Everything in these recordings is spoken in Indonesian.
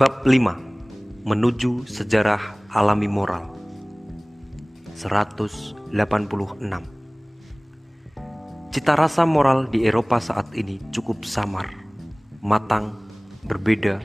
Bab 5 Menuju Sejarah Alami Moral. 186 Cita rasa moral di Eropa saat ini cukup samar, matang, berbeda,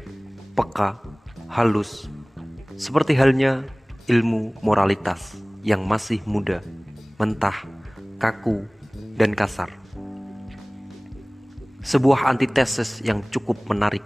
peka, halus, seperti halnya ilmu moralitas yang masih muda, mentah, kaku, dan kasar. Sebuah antitesis yang cukup menarik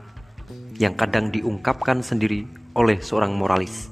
yang kadang diungkapkan sendiri oleh seorang moralis.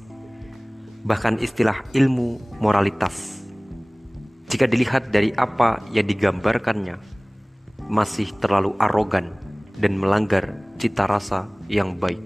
Bahkan istilah ilmu moralitas. Jika dilihat dari apa yang digambarkannya, masih terlalu arogan dan melanggar cita rasa yang baik,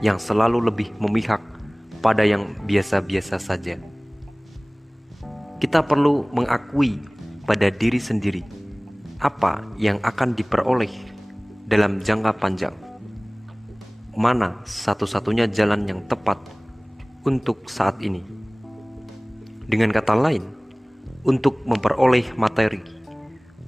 yang selalu lebih memihak pada yang biasa-biasa saja. Kita perlu mengakui pada diri sendiri apa yang akan diperoleh dalam jangka panjang mana satu-satunya jalan yang tepat untuk saat ini. Dengan kata lain, untuk memperoleh materi,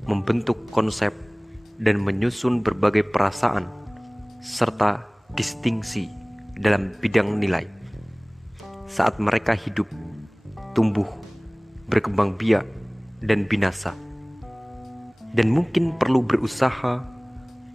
membentuk konsep, dan menyusun berbagai perasaan serta distingsi dalam bidang nilai. Saat mereka hidup, tumbuh, berkembang biak, dan binasa, dan mungkin perlu berusaha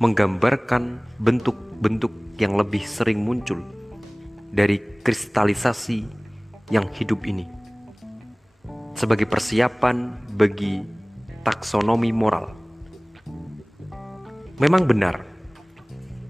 menggambarkan bentuk-bentuk yang lebih sering muncul dari kristalisasi yang hidup ini sebagai persiapan bagi taksonomi moral. Memang benar,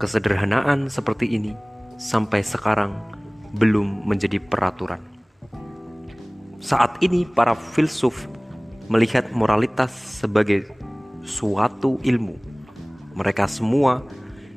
kesederhanaan seperti ini sampai sekarang belum menjadi peraturan. Saat ini, para filsuf melihat moralitas sebagai suatu ilmu. Mereka semua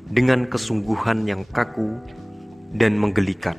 dengan kesungguhan yang kaku dan menggelikan,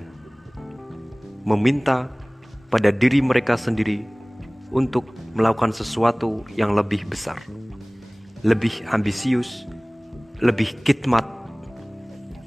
meminta pada diri mereka sendiri untuk melakukan sesuatu yang lebih besar, lebih ambisius, lebih khidmat.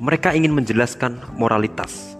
Mereka ingin menjelaskan moralitas,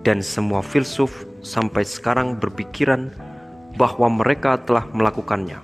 dan semua filsuf sampai sekarang berpikiran bahwa mereka telah melakukannya.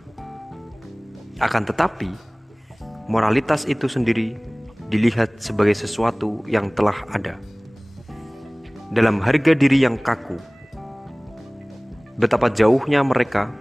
Akan tetapi, moralitas itu sendiri dilihat sebagai sesuatu yang telah ada. Dalam harga diri yang kaku, betapa jauhnya mereka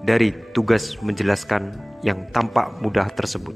dari tugas menjelaskan yang tampak mudah tersebut,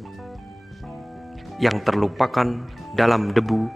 yang terlupakan dalam debu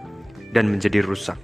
dan menjadi rusak.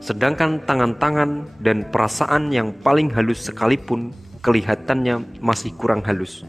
Sedangkan tangan-tangan dan perasaan yang paling halus sekalipun kelihatannya masih kurang halus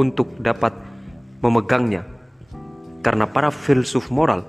untuk dapat memegangnya karena para filsuf moral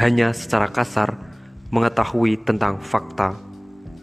hanya secara kasar mengetahui tentang fakta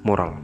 moral.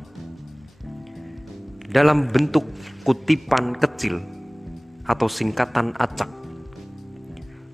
Dalam bentuk kutipan kecil atau singkatan acak,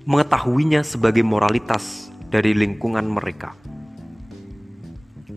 mengetahuinya sebagai moralitas dari lingkungan mereka,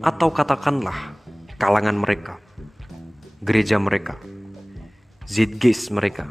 atau katakanlah kalangan mereka, gereja mereka, zeitgeist mereka,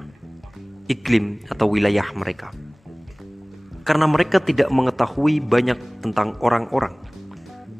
iklim atau wilayah mereka karena mereka tidak mengetahui banyak tentang orang-orang,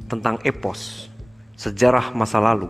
tentang epos, sejarah masa lalu,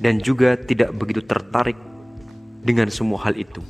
dan juga tidak begitu tertarik dengan semua hal itu.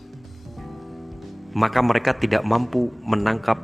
Maka mereka tidak mampu menangkap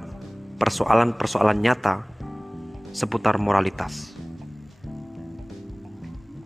persoalan-persoalan nyata seputar moralitas.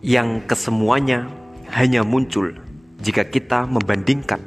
Yang kesemuanya hanya muncul jika kita membandingkan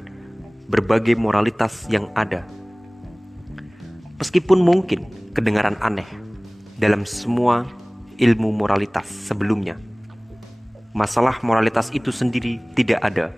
berbagai moralitas yang ada Meskipun mungkin kedengaran aneh dalam semua ilmu moralitas sebelumnya, masalah moralitas itu sendiri tidak ada.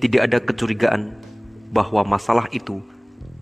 Tidak ada kecurigaan bahwa masalah itu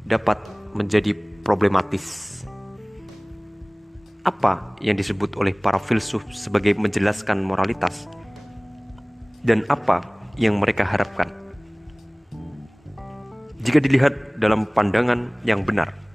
dapat menjadi problematis. Apa yang disebut oleh para filsuf sebagai menjelaskan moralitas, dan apa yang mereka harapkan? Jika dilihat dalam pandangan yang benar,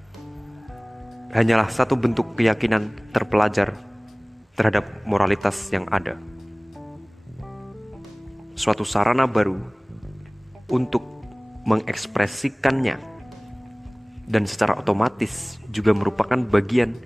hanyalah satu bentuk keyakinan terpelajar terhadap moralitas yang ada. Suatu sarana baru untuk mengekspresikannya dan secara otomatis juga merupakan bagian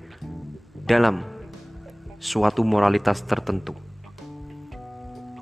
dalam suatu moralitas tertentu.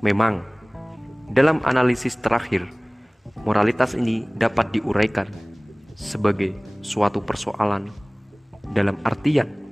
Memang, dalam analisis terakhir, moralitas ini dapat diuraikan sebagai suatu persoalan dalam artian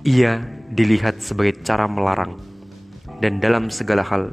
Ia dilihat sebagai cara melarang, dan dalam segala hal,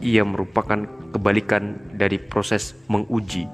ia merupakan kebalikan dari proses menguji,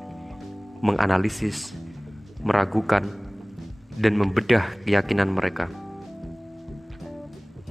menganalisis, meragukan, dan membedah keyakinan mereka.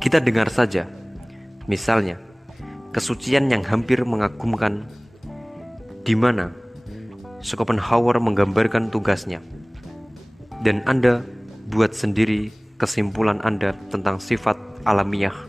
Kita dengar saja, misalnya, kesucian yang hampir mengagumkan, di mana Schopenhauer menggambarkan tugasnya, dan Anda buat sendiri kesimpulan Anda tentang sifat alamiah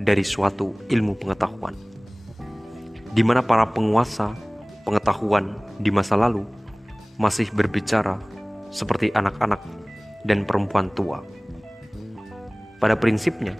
dari suatu ilmu pengetahuan, di mana para penguasa pengetahuan di masa lalu masih berbicara seperti anak-anak dan perempuan tua. Pada prinsipnya,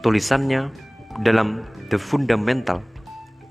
tulisannya dalam The Fundamental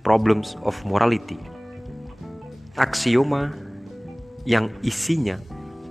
Problems of Morality, aksioma yang isinya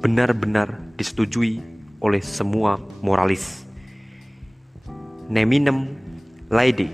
benar-benar disetujui oleh semua moralis. Neminem laide,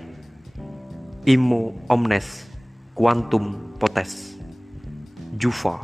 immo omnes, quantum potes, juva.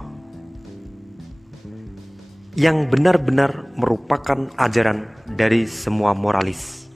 Yang benar-benar merupakan ajaran dari semua moralis,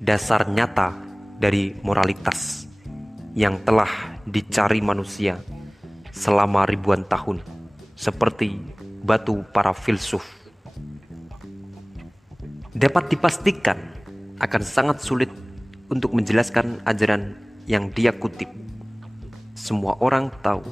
dasar nyata dari moralitas yang telah dicari manusia selama ribuan tahun, seperti batu para filsuf dapat dipastikan akan sangat sulit untuk menjelaskan ajaran yang dia kutip. Semua orang tahu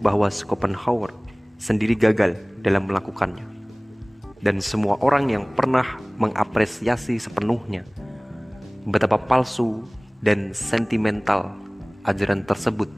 bahwa Schopenhauer sendiri gagal dalam melakukannya. Dan semua orang yang pernah mengapresiasi sepenuhnya betapa palsu dan sentimental ajaran tersebut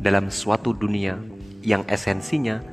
dalam suatu dunia yang esensinya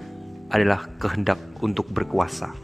adalah kehendak untuk berkuasa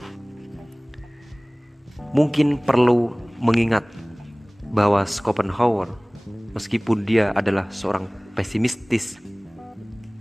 mungkin perlu mengingat bahwa Schopenhauer, meskipun dia adalah seorang pesimistis,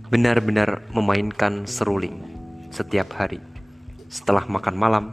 benar-benar memainkan seruling setiap hari. Setelah makan malam,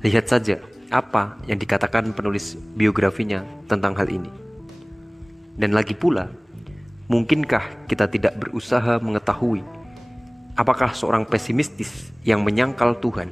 lihat saja apa yang dikatakan penulis biografinya tentang hal ini. Dan lagi pula, mungkinkah kita tidak berusaha mengetahui apakah seorang pesimistis yang menyangkal Tuhan,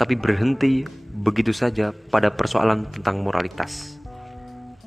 tapi berhenti begitu saja pada persoalan tentang moralitas.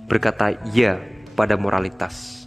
Berkata ya pada moralitas.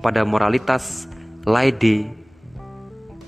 Pada moralitas laide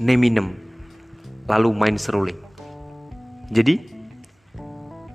neminem lalu main seruling. Jadi,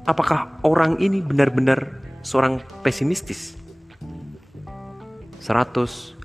apakah orang ini benar-benar seorang pesimistis? 187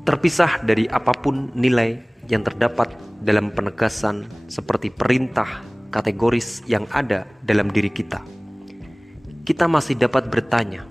Terpisah dari apa pun nilai yang terdapat dalam penegasan seperti perintah kategoris yang ada dalam diri kita. Kita masih dapat bertanya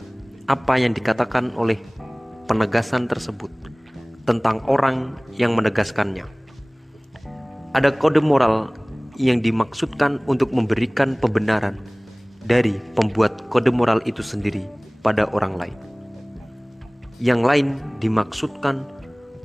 apa yang dikatakan oleh penegasan tersebut tentang orang yang menegaskannya. Ada kode moral yang dimaksudkan untuk memberikan pembenaran dari pembuat kode moral itu sendiri pada orang lain. Yang lain dimaksudkan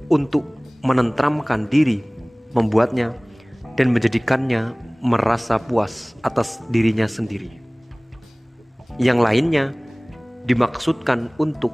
untuk menentramkan diri membuatnya dan menjadikannya merasa puas atas dirinya sendiri. Yang lainnya dimaksudkan untuk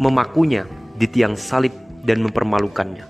memakunya di tiang salib dan mempermalukannya.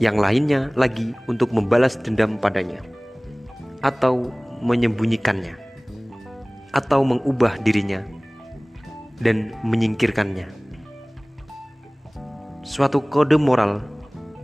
Yang lainnya lagi untuk membalas dendam padanya atau menyembunyikannya atau mengubah dirinya dan menyingkirkannya. Suatu kode moral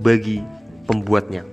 bagi pembuatnya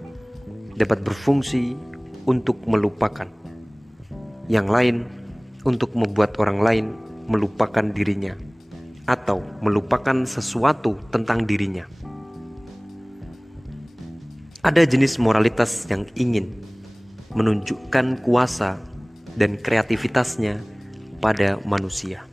dapat berfungsi untuk melupakan yang lain untuk membuat orang lain melupakan dirinya atau melupakan sesuatu tentang dirinya. Ada jenis moralitas yang ingin menunjukkan kuasa dan kreativitasnya pada manusia.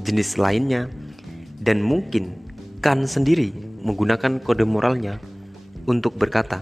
Jenis lainnya dan mungkin sendiri menggunakan kode moralnya untuk berkata,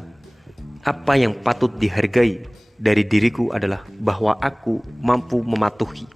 "Apa yang patut dihargai dari diriku adalah bahwa aku mampu mematuhi,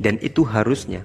dan itu harusnya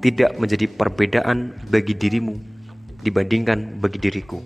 tidak menjadi perbedaan bagi dirimu dibandingkan bagi diriku."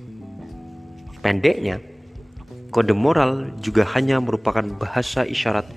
Pendeknya, kode moral juga hanya merupakan bahasa isyarat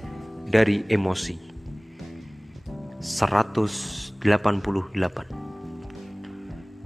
dari emosi. 188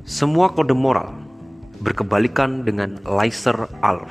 Semua kode moral berkebalikan dengan Leiser Al.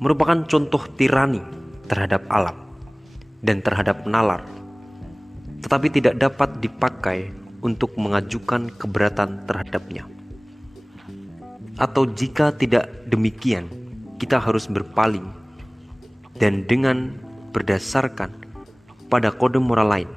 merupakan contoh tirani terhadap alam dan terhadap nalar, tetapi tidak dapat dipakai untuk mengajukan keberatan terhadapnya. Atau jika tidak demikian, kita harus berpaling dan dengan berdasarkan pada kode moral lain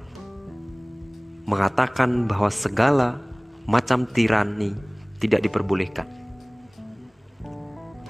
mengatakan bahwa segala macam tirani tidak diperbolehkan.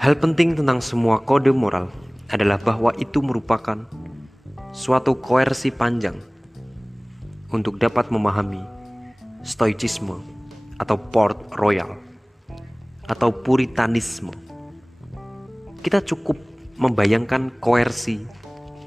Hal penting tentang semua kode moral adalah bahwa itu merupakan suatu koersi panjang untuk dapat memahami stoicisme atau port royal atau puritanisme. Kita cukup membayangkan koersi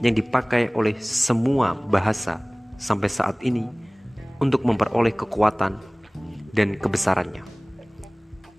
yang dipakai oleh semua bahasa sampai saat ini untuk memperoleh kekuatan dan kebesarannya.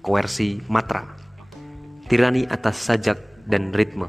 Koersi matra tirani atas sajak dan ritme.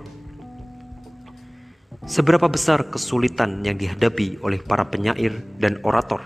Seberapa besar kesulitan yang dihadapi oleh para penyair dan orator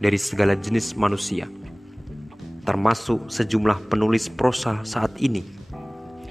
dari segala jenis manusia, termasuk sejumlah penulis prosa saat ini,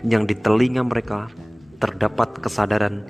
yang di telinga mereka terdapat kesadaran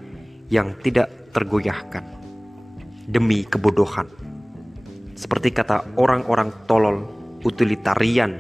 yang tidak tergoyahkan demi kebodohan. Seperti kata orang-orang tolol utilitarian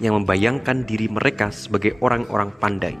yang membayangkan diri mereka sebagai orang-orang pandai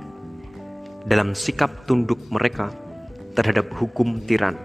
dalam sikap tunduk mereka terhadap hukum tiran,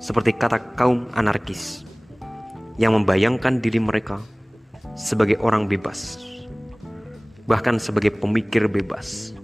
seperti kata kaum anarkis yang membayangkan diri mereka sebagai orang bebas, bahkan sebagai pemikir bebas.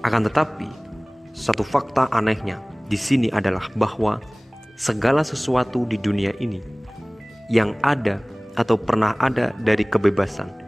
Akan tetapi, satu fakta anehnya di sini adalah bahwa segala sesuatu di dunia ini yang ada atau pernah ada dari kebebasan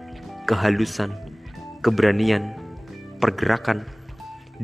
kehalusan, keberanian, pergerakan,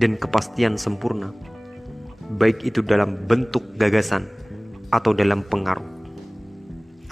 dan kepastian sempurna, baik itu dalam bentuk gagasan atau dalam pengaruh,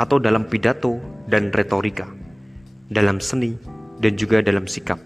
atau dalam pidato dan retorika, dalam seni dan juga dalam sikap,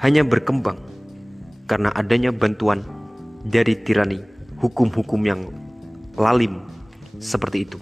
hanya berkembang karena adanya bantuan dari tirani hukum-hukum yang lalim seperti itu.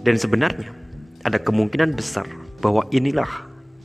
Dan sebenarnya ada kemungkinan besar bahwa inilah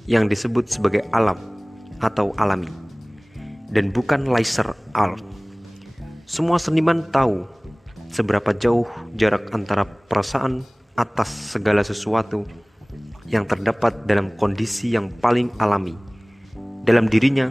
yang disebut sebagai alam atau alami dan bukan laser art. Semua seniman tahu seberapa jauh jarak antara perasaan atas segala sesuatu yang terdapat dalam kondisi yang paling alami dalam dirinya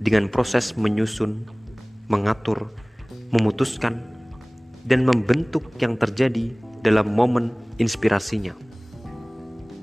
dengan proses menyusun, mengatur, memutuskan, dan membentuk yang terjadi dalam momen inspirasinya.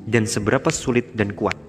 Dan seberapa sulit dan kuat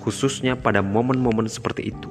khususnya pada momen-momen seperti itu.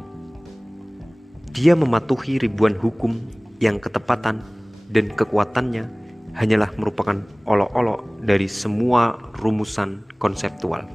Dia mematuhi ribuan hukum yang ketepatan dan kekuatannya hanyalah merupakan olok-olok dari semua rumusan konseptual.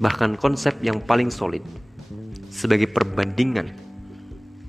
Bahkan konsep yang paling solid sebagai perbandingan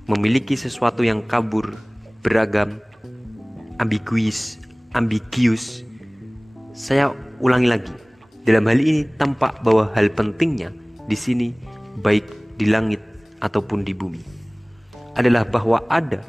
memiliki sesuatu yang kabur, beragam, ambiguis, ambigius. Saya ulangi lagi dalam hal ini tampak bahwa hal pentingnya di sini baik di langit ataupun di bumi adalah bahwa ada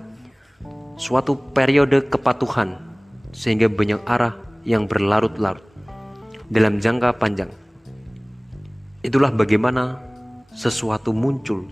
suatu periode kepatuhan sehingga banyak arah yang berlarut-larut dalam jangka panjang. Itulah bagaimana sesuatu muncul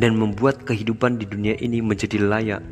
dan membuat kehidupan di dunia ini menjadi layak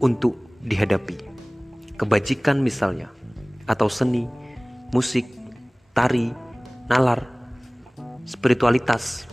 untuk dihadapi. Kebajikan misalnya, atau seni, musik, tari, nalar, spiritualitas,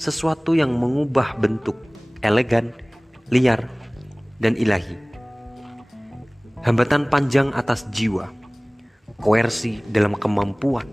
sesuatu yang mengubah bentuk, elegan, liar, dan ilahi. Hambatan panjang atas jiwa, koersi dalam kemampuan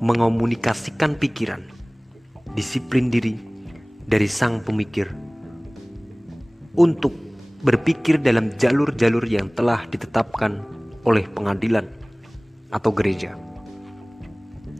mengomunikasikan pikiran, disiplin diri dari sang pemikir untuk berpikir dalam jalur-jalur yang telah ditetapkan oleh pengadilan atau gereja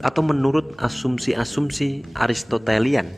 atau menurut asumsi-asumsi Aristotelian,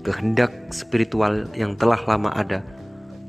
kehendak spiritual yang telah lama ada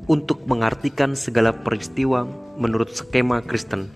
untuk mengartikan segala peristiwa menurut skema Kristen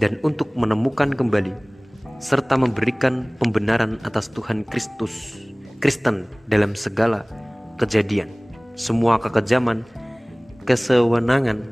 dan untuk menemukan kembali serta memberikan pembenaran atas Tuhan Kristus Kristen dalam segala kejadian, semua kekejaman, kesewenangan,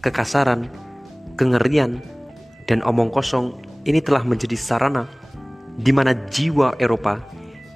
kekasaran, kengerian, dan omong kosong ini telah menjadi sarana di mana jiwa Eropa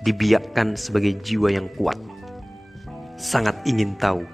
dibiakkan sebagai jiwa yang kuat. sangat ingin tahu,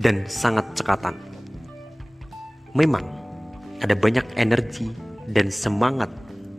dan sangat cekatan. Memang ada banyak energi dan semangat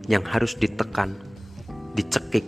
yang harus ditekan, dicekik,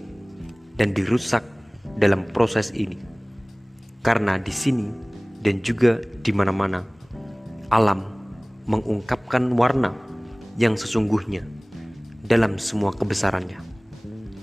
dan dirusak dalam proses ini. Karena di sini dan juga di mana-mana, alam mengungkapkan warna yang sesungguhnya dalam semua kebesarannya,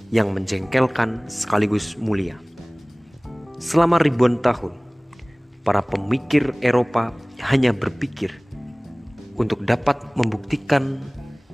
yang menjengkelkan sekaligus mulia. Selama ribuan tahun, para pemikir Eropa hanya berpikir untuk dapat membuktikan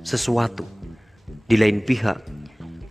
sesuatu. Di lain pihak,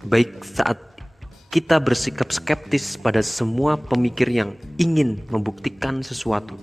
baik saat kita bersikap skeptis pada semua pemikir yang ingin membuktikan sesuatu,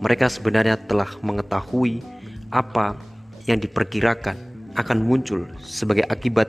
mereka sebenarnya telah mengetahui apa yang diperkirakan akan muncul sebagai akibat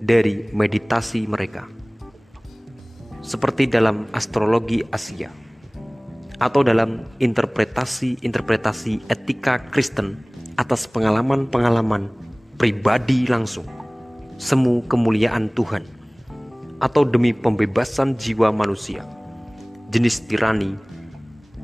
dari meditasi mereka. Seperti dalam astrologi Asia atau dalam interpretasi-interpretasi etika Kristen atas pengalaman-pengalaman pribadi langsung, semu kemuliaan Tuhan, atau demi pembebasan jiwa manusia, jenis tirani,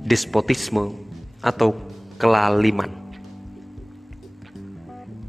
despotisme, atau kelaliman.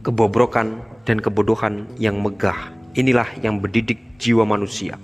Kebobrokan dan kebodohan yang megah inilah yang mendidik jiwa manusia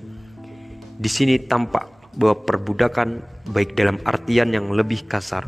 di sini tampak bahwa perbudakan baik dalam artian yang lebih kasar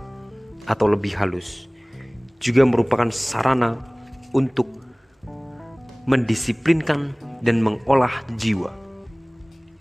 atau lebih halus juga merupakan sarana untuk mendisiplinkan dan mengolah jiwa.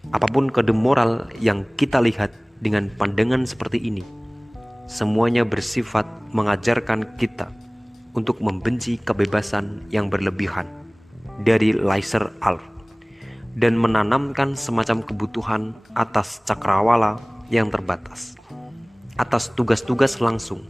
Apa pun kode moral yang kita lihat dengan pandangan seperti ini, semuanya bersifat mengajarkan kita untuk membenci kebebasan yang berlebihan dari Laiser Alf dan menanamkan semacam kebutuhan atas cakrawala yang terbatas. Atas tugas-tugas langsung,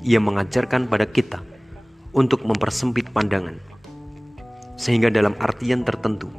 ia mengajarkan pada kita untuk mempersempit pandangan, sehingga dalam artian tertentu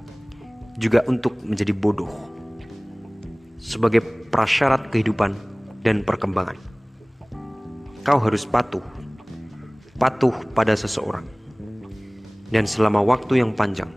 juga untuk menjadi bodoh sebagai prasyarat kehidupan dan perkembangan. Kau harus patuh, patuh pada seseorang, dan selama waktu yang panjang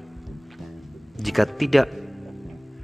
jika tidak,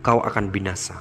kau akan binasa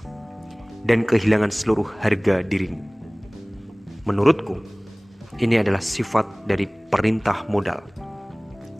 dan kehilangan seluruh harga dirimu. Menurutku, ini adalah sifat dari perintah modal,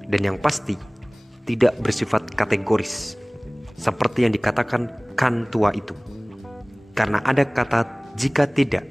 dan yang pasti tidak bersifat kategoris, seperti yang dikatakan kan tua itu. Karena ada kata "jika tidak",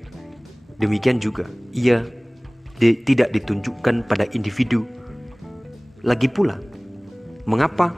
demikian juga ia tidak ditunjukkan pada individu. Lagi pula, mengapa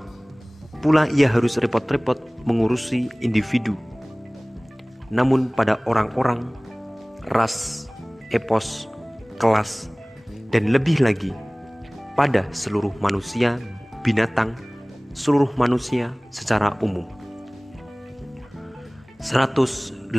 pula ia harus repot-repot mengurusi individu. Namun pada orang-orang, ras, epos, kelas, dan lebih lagi pada seluruh manusia, binatang, seluruh manusia secara umum. 189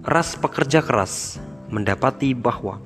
Ras pekerja keras mendapati bahwa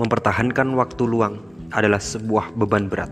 mempertahankan waktu luang adalah sebuah beban berat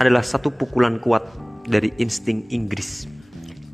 adalah satu pukulan kuat dari insting Inggris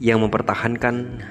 yang mempertahankan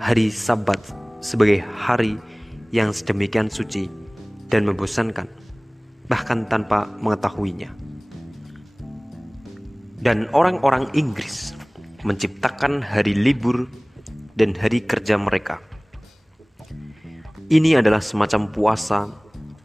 hari Sabat sebagai hari yang sedemikian suci dan membosankan, bahkan tanpa mengetahuinya. Dan orang-orang Inggris menciptakan hari libur dan hari kerja mereka. Ini adalah semacam puasa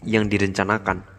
yang direncanakan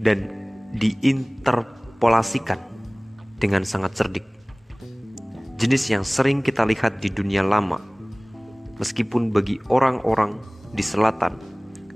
dan diinter polasikan dengan sangat cerdik. Jenis yang sering kita lihat di dunia lama, meskipun bagi orang-orang di selatan,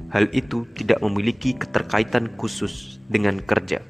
hal itu tidak memiliki keterkaitan khusus dengan kerja.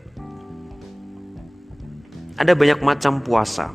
Ada banyak macam puasa,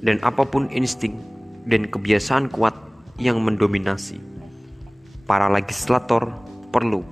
dan apa pun insting dan kebiasaan kuat yang mendominasi, para legislator perlu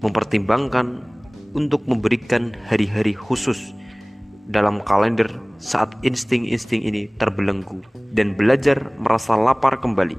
mempertimbangkan untuk memberikan hari-hari khusus dalam kalender saat insting-insting ini terbelenggu dan belajar merasa lapar kembali.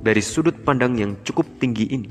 Dari sudut pandang yang cukup tinggi ini,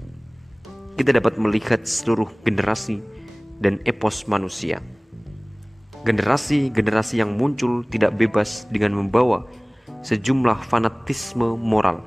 kita dapat melihat seluruh generasi dan epos manusia. Generasi-generasi yang muncul tidak bebas dengan membawa sejumlah fanatisme moral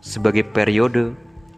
sebagai periode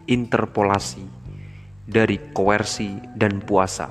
interpolasi dari koersi dan puasa,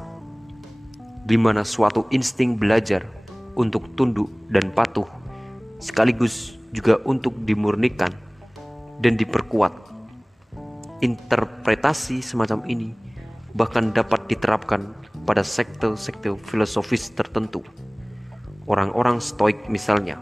di mana suatu insting belajar untuk tunduk dan patuh sekaligus juga untuk dimurnikan dan diperkuat. Interpretasi semacam ini bahkan dapat diterapkan pada sekte-sekte filosofis tertentu. Orang-orang Stoik misalnya,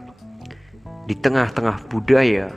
di tengah-tengah budaya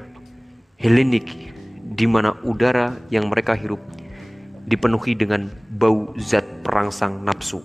Helenik di mana udara yang mereka hirup dipenuhi dengan bau zat perangsang nafsu.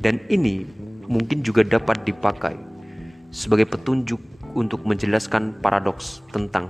Dan ini mungkin juga dapat dipakai sebagai petunjuk untuk menjelaskan paradoks tentang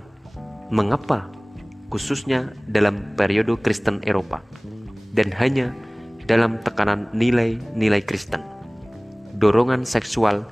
mengapa khususnya dalam periode Kristen Eropa dan hanya dalam tekanan nilai-nilai Kristen. Dorongan seksual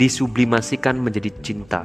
disublimasikan menjadi cinta.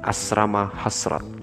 Asrama Hasrat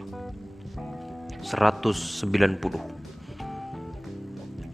190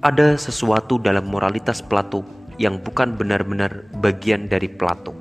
Ada sesuatu dalam moralitas Plato yang bukan benar-benar bagian dari Plato.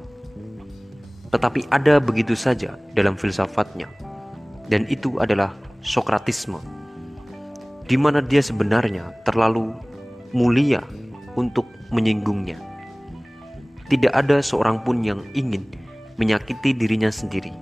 Tetapi ada begitu saja dalam filsafatnya. Dan itu adalah Sokratisme. Di mana dia sebenarnya terlalu mulia untuk menyinggungnya. Tidak ada seorang pun yang ingin menyakiti dirinya sendiri.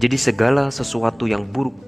Jadi segala sesuatu yang buruk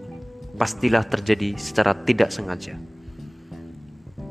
pastilah terjadi secara tidak sengaja.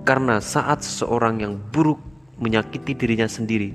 Karena saat seseorang yang buruk menyakiti dirinya sendiri,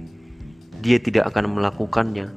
dia tidak akan melakukannya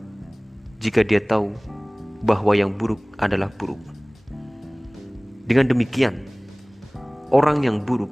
jika dia tahu bahwa yang buruk adalah buruk. Dengan demikian, orang yang buruk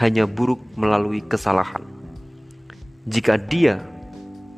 hanya buruk melalui kesalahan. Jika dia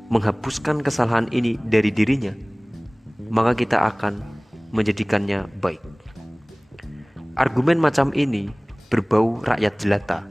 menghapuskan kesalahan ini dari dirinya, maka kita akan menjadikannya baik. Argumen macam ini berbau rakyat jelata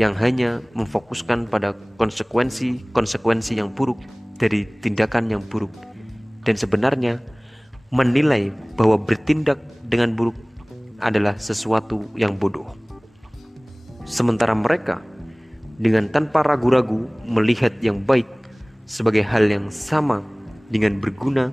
yang hanya memfokuskan pada konsekuensi-konsekuensi yang buruk dari tindakan yang buruk dan sebenarnya menilai bahwa bertindak dengan buruk adalah sesuatu yang bodoh. Sementara mereka dengan tanpa ragu-ragu melihat yang baik sebagai hal yang sama dengan berguna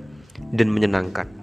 dan menyenangkan.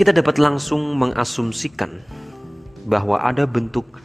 Kita dapat langsung mengasumsikan bahwa ada bentuk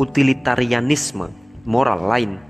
utilitarianisme moral lain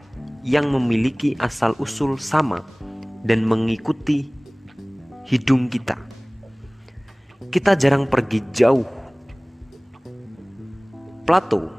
yang memiliki asal-usul sama dan mengikuti hidung kita. Kita jarang pergi jauh Plato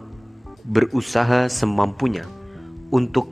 berusaha semampunya untuk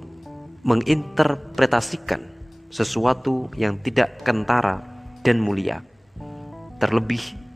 menginterpretasikan sesuatu yang tidak kentara dan mulia, terlebih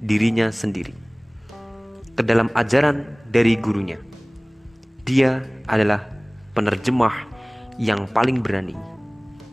dirinya sendiri, ke dalam ajaran dari gurunya. Dia adalah penerjemah yang paling berani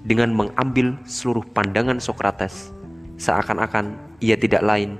dengan mengambil seluruh pandangan Sokrates, seakan-akan ia tidak lain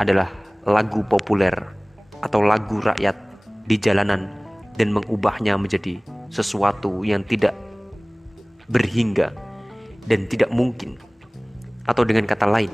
adalah lagu populer atau lagu rakyat di jalanan dan mengubahnya menjadi sesuatu yang tidak berhingga dan tidak mungkin atau dengan kata lain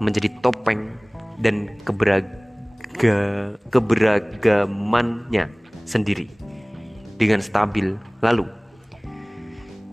menjadi topeng dan keberaga, keberagamannya sendiri dengan stabil lalu.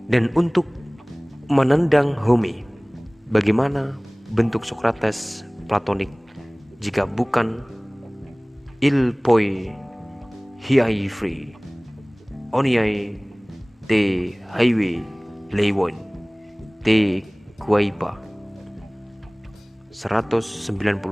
Dan untuk menendang Home bagaimana bentuk Sokrates platonik jika bukan il poi hiai free oniai te highway lewon te kuaipa 191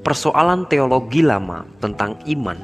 Persoalan teologi lama tentang iman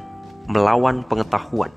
melawan pengetahuan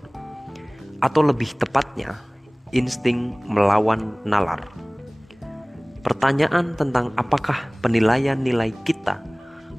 atau lebih tepatnya insting melawan nalar. Pertanyaan tentang apakah penilaian nilai kita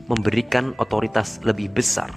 memberikan otoritas lebih besar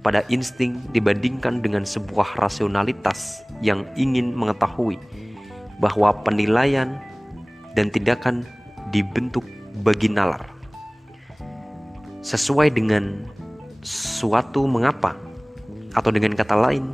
pada insting dibandingkan dengan sebuah rasionalitas yang ingin mengetahui bahwa penilaian dan tindakan dibentuk bagi nalar. Sesuai dengan suatu mengapa atau dengan kata lain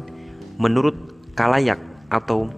menurut kalayak atau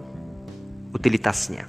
utilitasnya.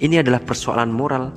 Ini adalah persoalan moral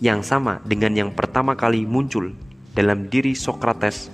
yang sama dengan yang pertama kali muncul dalam diri Sokrates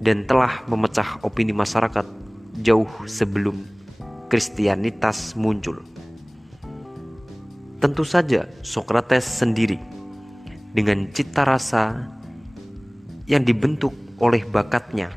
dan telah memecah opini masyarakat jauh sebelum Kristianitas muncul. Tentu saja Sokrates sendiri dengan cita rasa yang dibentuk oleh bakatnya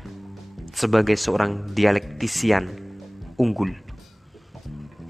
sebagai seorang dialektisian unggul.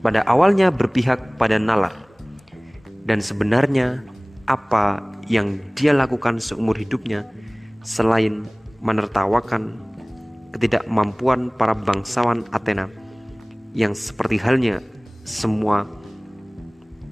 Pada awalnya berpihak pada nalar, dan sebenarnya apa yang dia lakukan seumur hidupnya selain menertawakan ketidakmampuan para bangsawan Athena yang seperti halnya semua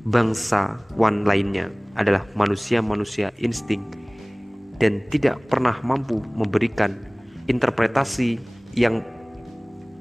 bangsawan lainnya adalah manusia-manusia insting dan tidak pernah mampu memberikan interpretasi yang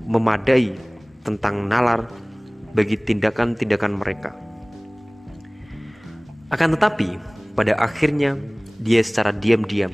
memadai tentang nalar bagi tindakan-tindakan mereka. Akan tetapi, pada akhirnya dia secara diam-diam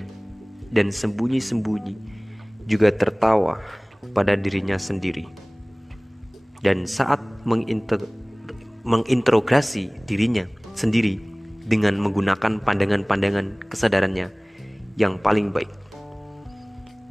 dan sembunyi-sembunyi juga tertawa pada dirinya sendiri. Dan saat menginterogasi dirinya sendiri dengan menggunakan pandangan-pandangan kesadarannya yang paling baik,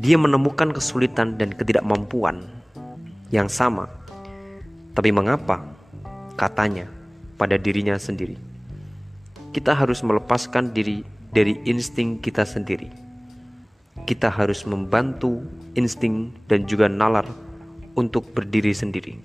dia menemukan kesulitan dan ketidakmampuan yang sama. Tapi mengapa? Katanya pada dirinya sendiri kita harus melepaskan diri dari insting kita sendiri. Kita harus membantu insting dan juga nalar untuk berdiri sendiri.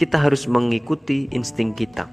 Kita harus mengikuti insting kita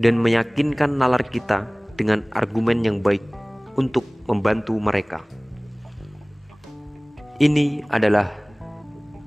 dan meyakinkan nalar kita dengan argumen yang baik untuk membantu mereka. Ini adalah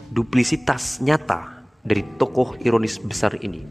duplisitas nyata dari tokoh ironis besar ini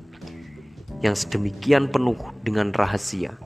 yang sedemikian penuh dengan rahasia.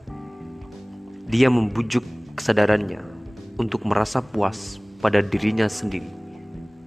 Dia membujuk kesadarannya untuk merasa puas pada dirinya sendiri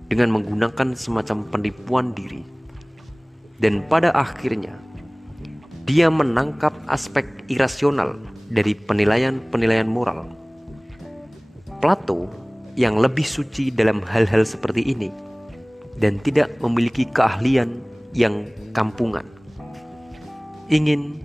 dengan menggunakan semacam penipuan diri. Dan pada akhirnya, dia menangkap aspek irasional dari penilaian-penilaian moral. Plato yang lebih suci dalam hal-hal seperti ini dan tidak memiliki keahlian yang kampungan ingin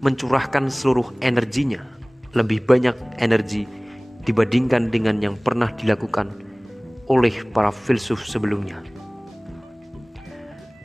mencurahkan seluruh energinya, lebih banyak energi dibandingkan dengan yang pernah dilakukan oleh para filsuf sebelumnya.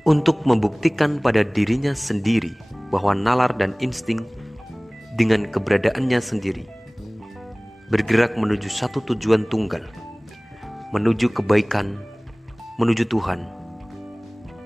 Untuk membuktikan pada dirinya sendiri bahwa nalar dan insting dengan keberadaannya sendiri bergerak menuju satu tujuan tunggal, menuju kebaikan, menuju Tuhan.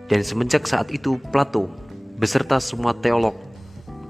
Dan semenjak saat itu Plato beserta semua teolog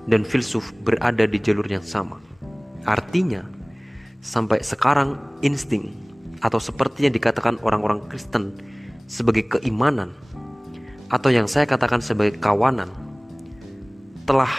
dan filsuf berada di jalur yang sama. Artinya, sampai sekarang insting atau seperti yang dikatakan orang-orang Kristen sebagai keimanan atau yang saya katakan sebagai kawanan telah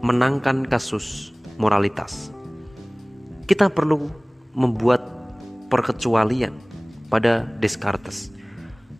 menangkan kasus moralitas. Kita perlu membuat perkecualian pada Descartes,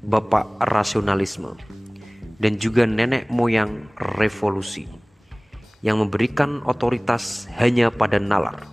bapak rasionalisme dan juga nenek moyang revolusi yang memberikan otoritas hanya pada nalar.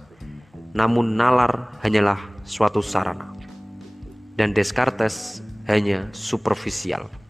Namun nalar hanyalah suatu sarana dan Descartes hanya superficial.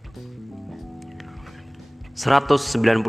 192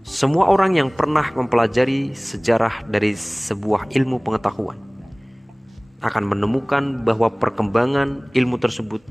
Semua orang yang pernah mempelajari sejarah dari sebuah ilmu pengetahuan akan menemukan bahwa perkembangan ilmu tersebut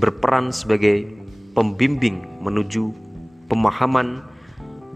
berperan sebagai pembimbing menuju pemahaman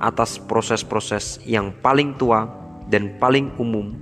atas proses-proses yang paling tua dan paling umum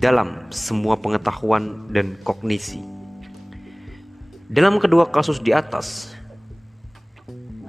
dalam semua pengetahuan dan kognisi. Dalam kedua kasus di atas,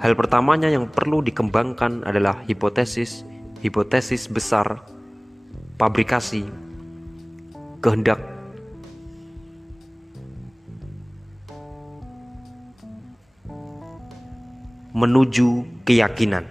hal pertamanya yang perlu dikembangkan adalah hipotesis hipotesis besar pabrikasi kehendak menuju keyakinan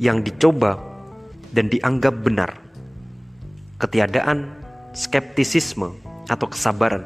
yang dicoba dan dianggap benar. Ketiadaan skeptisisme atau kesabaran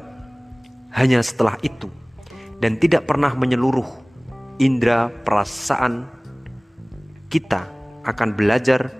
hanya setelah itu dan tidak pernah menyeluruh indera perasaan kita akan belajar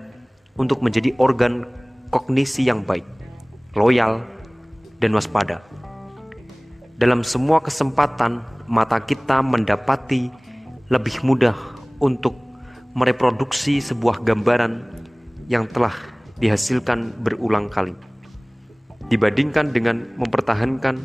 untuk menjadi organ kognisi yang baik, loyal, dan waspada. Dalam semua kesempatan, mata kita mendapati lebih mudah untuk mereproduksi sebuah gambaran yang telah dihasilkan berulang kali dibandingkan dengan mempertahankan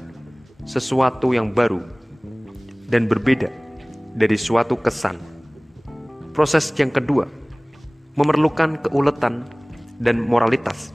sesuatu yang baru dan berbeda dari suatu kesan. Proses yang kedua memerlukan keuletan dan moralitas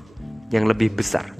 yang lebih besar.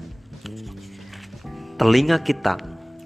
Telinga kita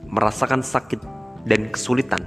merasakan sakit dan kesulitan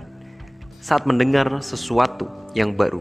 saat mendengar sesuatu yang baru.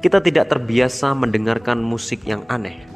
Kita tidak terbiasa mendengarkan musik yang aneh.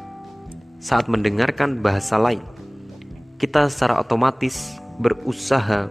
Saat mendengarkan bahasa lain, kita secara otomatis berusaha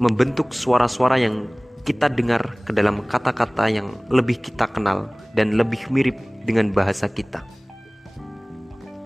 membentuk suara-suara yang kita dengar ke dalam kata-kata yang lebih kita kenal dan lebih mirip dengan bahasa kita.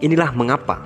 Inilah mengapa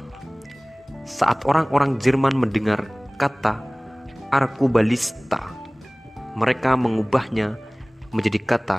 saat orang-orang Jerman mendengar kata arkubalista, mereka mengubahnya menjadi kata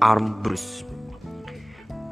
armbrust.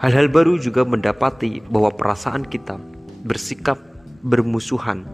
Hal-hal baru juga mendapati bahwa perasaan kita bersikap bermusuhan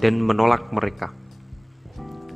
dan menolak mereka.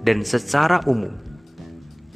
Dan secara umum,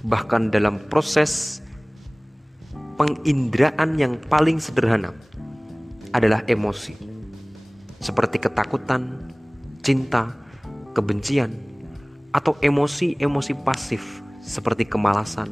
bahkan dalam proses penginderaan yang paling sederhana adalah emosi. Seperti ketakutan, cinta, kebencian, atau emosi-emosi pasif seperti kemalasan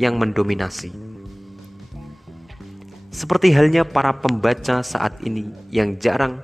yang mendominasi. Seperti halnya para pembaca saat ini yang jarang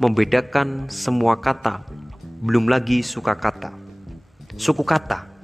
membedakan semua kata, belum lagi suka kata, suku kata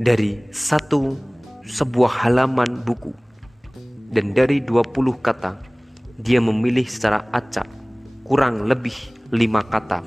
dari satu sebuah halaman buku dan dari 20 kata dia memilih secara acak kurang lebih lima kata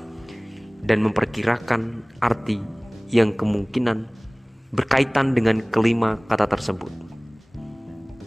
dan memperkirakan arti yang kemungkinan berkaitan dengan kelima kata tersebut.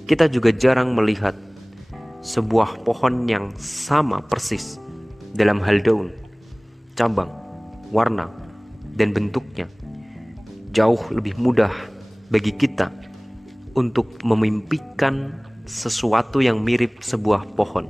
Kita juga jarang melihat sebuah pohon yang sama persis dalam hal daun, cabang, warna, dan bentuknya. Jauh lebih mudah bagi kita untuk memimpikan sesuatu yang mirip sebuah pohon.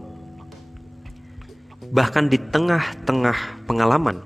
Bahkan di tengah-tengah pengalaman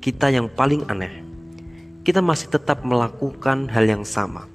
kita yang paling aneh, kita masih tetap melakukan hal yang sama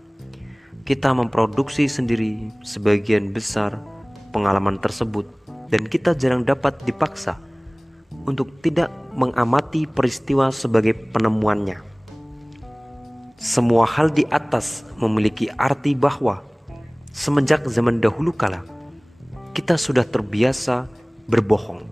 kita memproduksi sendiri sebagian besar pengalaman tersebut dan kita jarang dapat dipaksa untuk tidak mengamati peristiwa sebagai penemuannya. Semua hal di atas memiliki arti bahwa semenjak zaman dahulu kala kita sudah terbiasa berbohong.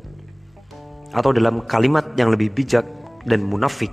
Atau dalam kalimat yang lebih bijak dan munafik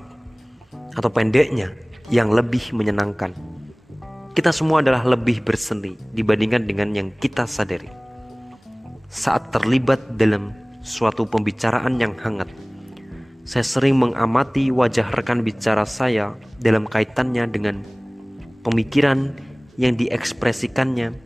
atau pendeknya yang lebih menyenangkan kita semua adalah lebih berseni dibandingkan dengan yang kita sadari. Saat terlibat dalam suatu pembicaraan yang hangat, saya sering mengamati wajah rekan bicara saya dalam kaitannya dengan pemikiran yang diekspresikannya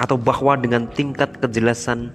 atau bahwa dengan tingkat kejelasan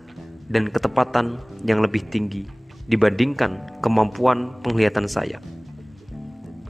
dan ketepatan yang lebih tinggi dibandingkan kemampuan penglihatan saya.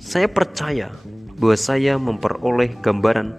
Saya percaya bahwa saya memperoleh gambaran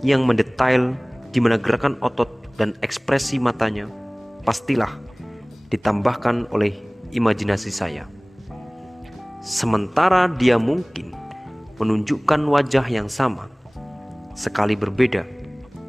yang mendetail di mana gerakan otot dan ekspresi matanya pastilah ditambahkan oleh imajinasi saya. Sementara dia mungkin menunjukkan wajah yang sama, sekali berbeda,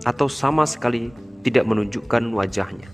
atau sama sekali tidak menunjukkan wajahnya.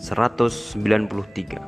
193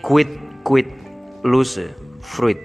Quid quid lose fruit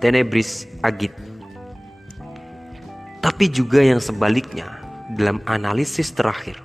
tenebris agit. Tapi juga yang sebaliknya dalam analisis terakhir,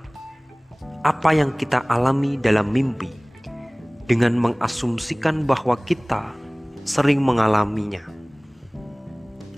apa yang kita alami dalam mimpi dengan mengasumsikan bahwa kita sering mengalaminya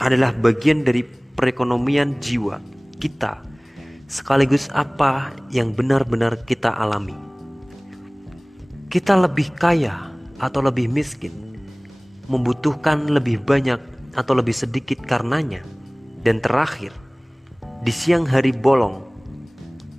adalah bagian dari perekonomian jiwa kita sekaligus apa yang benar-benar kita alami. Kita lebih kaya atau lebih miskin membutuhkan lebih banyak atau lebih sedikit karenanya. Dan terakhir, di siang hari bolong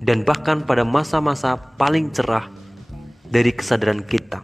dan bahkan pada masa-masa paling cerah dari kesadaran kita.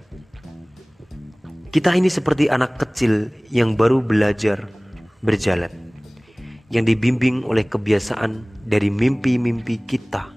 Kita ini seperti anak kecil yang baru belajar berjalan, yang dibimbing oleh kebiasaan dari mimpi-mimpi kita.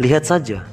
Lihat saja,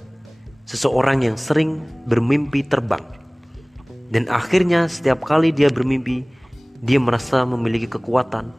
seseorang yang sering bermimpi terbang dan akhirnya setiap kali dia bermimpi, dia merasa memiliki kekuatan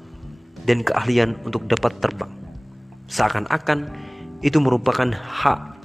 dan keahlian untuk dapat terbang. Seakan-akan itu merupakan hak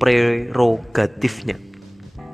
prerogatifnya,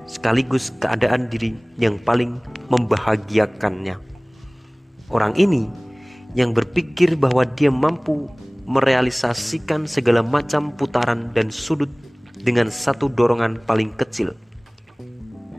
sekaligus keadaan diri yang paling membahagiakannya. Orang ini yang berpikir bahwa dia mampu merealisasikan segala macam putaran dan sudut dengan satu dorongan paling kecil –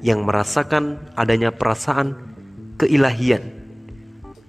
yang merasakan adanya perasaan keilahian,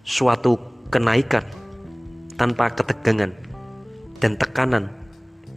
suatu kenaikan, tanpa ketegangan dan tekanan,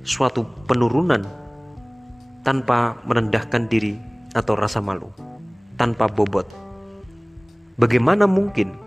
suatu penurunan tanpa merendahkan diri atau rasa malu, tanpa bobot. Bagaimana mungkin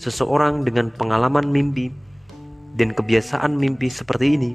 seseorang dengan pengalaman mimpi dan kebiasaan mimpi seperti ini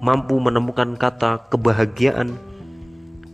mampu menemukan kata kebahagiaan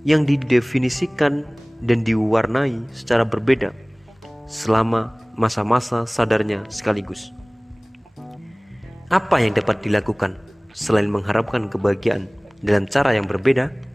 yang didefinisikan dan diwarnai secara berbeda selama masa-masa sadarnya sekaligus. Apa yang dapat dilakukan selain mengharapkan kebahagiaan dalam cara yang berbeda?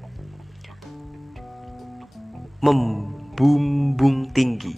Membumbung tinggi.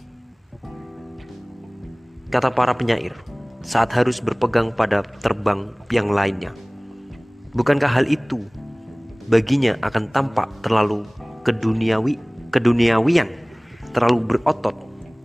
Kata para penyair, saat harus berpegang pada terbang yang lainnya. Bukankah hal itu baginya akan tampak terlalu keduniawi, keduniawian, terlalu berotot,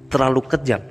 terlalu kejam,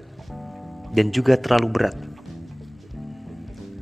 dan juga terlalu berat.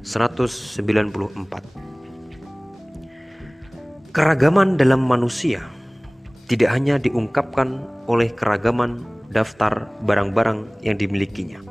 194 Keragaman dalam manusia tidak hanya diungkapkan oleh keragaman daftar barang-barang yang dimilikinya.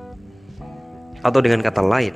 Atau dengan kata lain,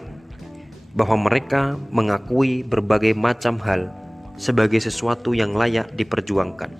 bahwa mereka mengakui berbagai macam hal sebagai sesuatu yang layak diperjuangkan.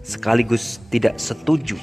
Sekaligus tidak setuju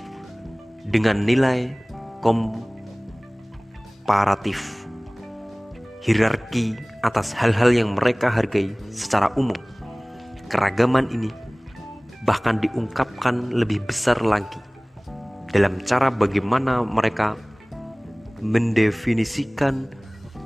dengan nilai komparatif hierarki atas hal-hal yang mereka hargai secara umum. Keragaman ini bahkan diungkapkan lebih besar lagi dalam cara bagaimana mereka mendefinisikan,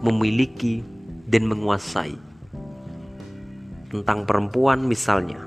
memiliki, dan menguasai. Tentang perempuan misalnya,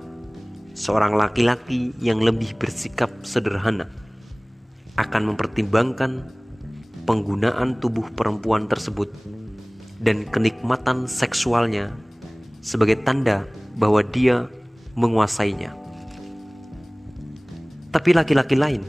seorang laki-laki yang lebih bersikap sederhana akan mempertimbangkan penggunaan tubuh perempuan tersebut dan kenikmatan seksualnya sebagai tanda bahwa dia menguasainya. Tapi laki-laki lain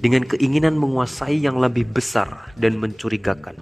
dengan keinginan menguasai yang lebih besar dan mencurigakan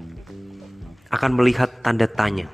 akan melihat tanda tanya,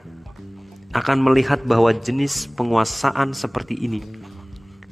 akan melihat bahwa jenis penguasaan seperti ini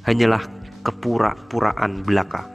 hanyalah kepura-puraan belaka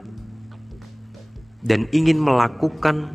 dan ingin melakukan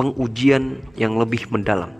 pengujian yang lebih mendalam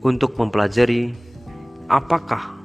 untuk mempelajari apakah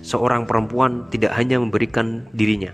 seorang perempuan tidak hanya memberikan dirinya,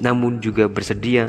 namun juga bersedia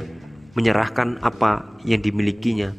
menyerahkan apa yang dimilikinya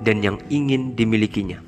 dan yang ingin dimilikinya.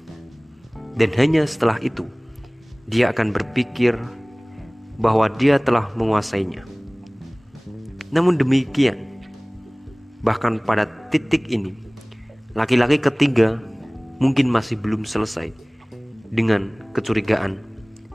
Dan hanya setelah itu, dia akan berpikir bahwa dia telah menguasainya. Namun demikian, bahkan pada titik ini, laki-laki ketiga mungkin masih belum selesai dengan kecurigaan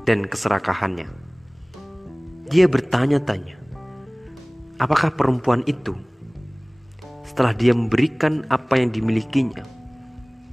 dan keserakahannya. Dia bertanya-tanya, apakah perempuan itu setelah dia memberikan apa yang dimilikinya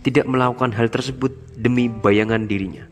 tidak melakukan hal tersebut demi bayangan dirinya.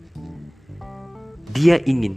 Dia ingin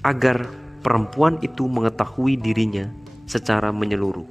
agar perempuan itu mengetahui dirinya secara menyeluruh,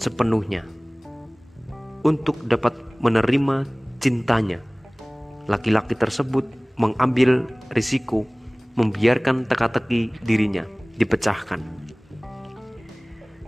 sepenuhnya, untuk dapat menerima cintanya laki-laki tersebut mengambil risiko membiarkan teka-teki dirinya dipecahkan.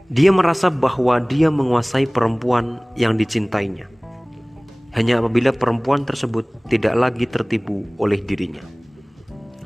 Dia merasa bahwa dia menguasai perempuan yang dicintainya. Hanya apabila perempuan tersebut tidak lagi tertipu oleh dirinya.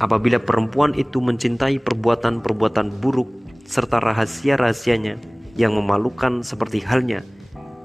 Apabila perempuan itu mencintai perbuatan-perbuatan buruk serta rahasia-rahasianya yang memalukan seperti halnya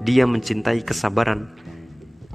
dia mencintai kesabaran,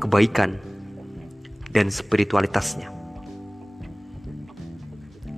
kebaikan, dan spiritualitasnya.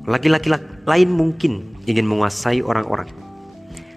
Laki-laki lain mungkin ingin menguasai orang-orang,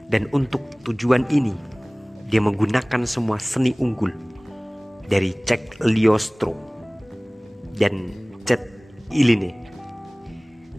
dan untuk tujuan ini dia menggunakan semua seni unggul dari Cek Liostro dan Chet Iline.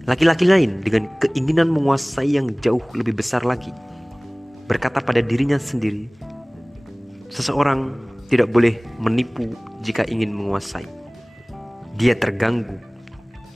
Laki-laki lain dengan keinginan menguasai yang jauh lebih besar lagi berkata pada dirinya sendiri, seseorang tidak boleh menipu jika ingin menguasai. Dia terganggu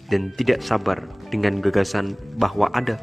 dan tidak sabar dengan gagasan bahwa ada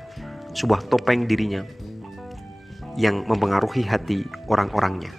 sebuah topeng dirinya yang mempengaruhi hati orang-orangnya.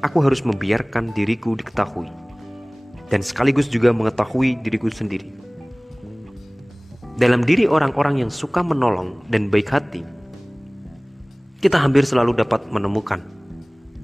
Aku harus membiarkan diriku diketahui dan sekaligus juga mengetahui diriku sendiri. Dalam diri orang-orang yang suka menolong dan baik hati, kita hampir selalu dapat menemukan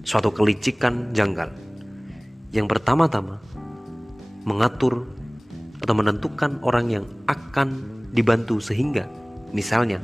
suatu kelicikan janggal. Yang pertama-tama mengatur atau menentukan orang yang akan dibantu sehingga misalnya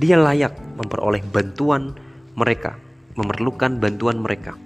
dia layak memperoleh bantuan mereka, memerlukan bantuan mereka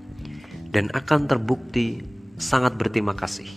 dan akan terbukti sangat berterima kasih.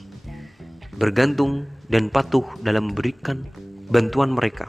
Bergantung dan patuh dalam memberikan bantuan mereka.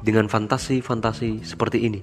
Dengan fantasi-fantasi seperti ini,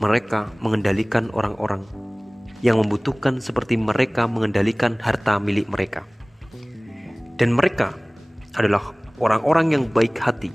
mereka mengendalikan orang-orang yang membutuhkan seperti mereka mengendalikan harta milik mereka. Dan mereka adalah orang-orang yang baik hati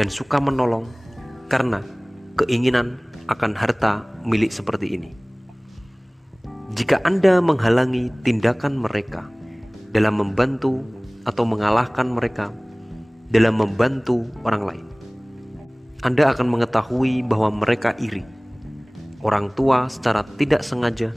dan suka menolong karena keinginan akan harta milik seperti ini. Jika Anda menghalangi tindakan mereka dalam membantu atau mengalahkan mereka dalam membantu orang lain, Anda akan mengetahui bahwa mereka iri. Orang tua secara tidak sengaja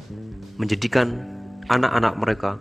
menjadikan anak-anak mereka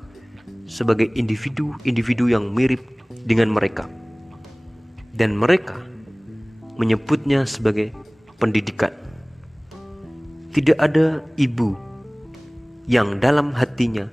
sebagai individu-individu yang mirip dengan mereka, dan mereka menyebutnya sebagai pendidikan. Tidak ada ibu yang dalam hatinya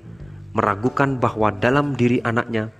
meragukan bahwa dalam diri anaknya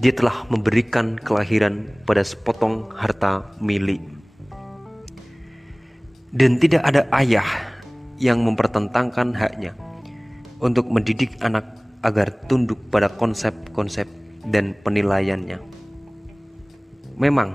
dia telah memberikan kelahiran pada sepotong harta milik. Dan tidak ada ayah yang mempertentangkan haknya untuk mendidik anak agar tunduk pada konsep-konsep dan penilaiannya. Memang,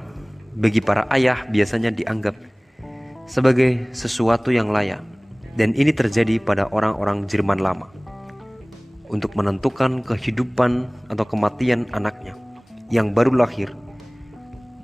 bagi para ayah biasanya dianggap sebagai sesuatu yang layak dan ini terjadi pada orang-orang Jerman lama untuk menentukan kehidupan atau kematian anaknya yang baru lahir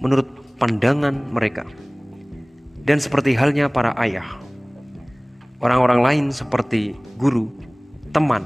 menurut pandangan mereka. Dan seperti halnya para ayah, orang-orang lain seperti guru, teman,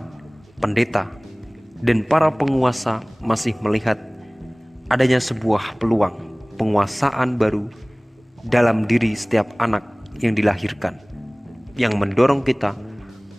pendeta, dan para penguasa masih melihat adanya sebuah peluang penguasaan baru dalam diri setiap anak yang dilahirkan yang mendorong kita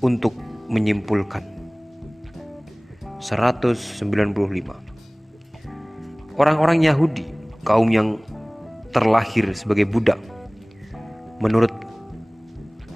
untuk menyimpulkan. 195 Orang-orang Yahudi, kaum yang terlahir sebagai budak menurut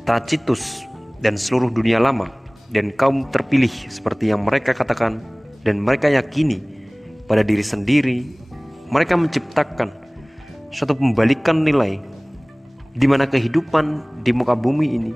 Tacitus dan seluruh dunia lama dan kaum terpilih seperti yang mereka katakan dan mereka yakini pada diri sendiri mereka menciptakan suatu pembalikan nilai di mana kehidupan di muka bumi ini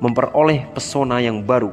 memperoleh pesona yang baru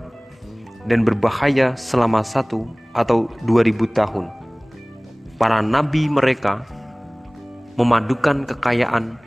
dan berbahaya selama satu atau dua ribu tahun. Para nabi mereka memadukan kekayaan,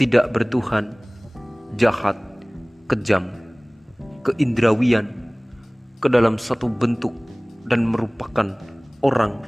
tidak bertuhan, jahat, kejam, keindrawian ke dalam satu bentuk dan merupakan orang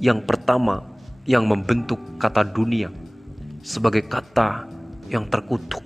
yang pertama yang membentuk kata dunia sebagai kata yang terkutuk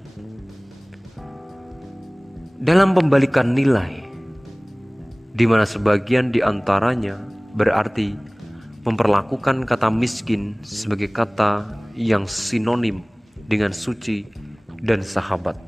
dalam pembalikan nilai, di mana sebagian di antaranya berarti memperlakukan kata miskin sebagai kata yang sinonim dengan suci dan sahabat.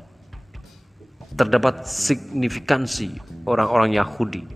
Terdapat signifikansi orang-orang Yahudi,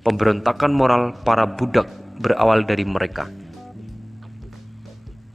pemberontakan moral para budak berawal dari mereka.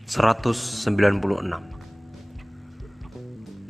196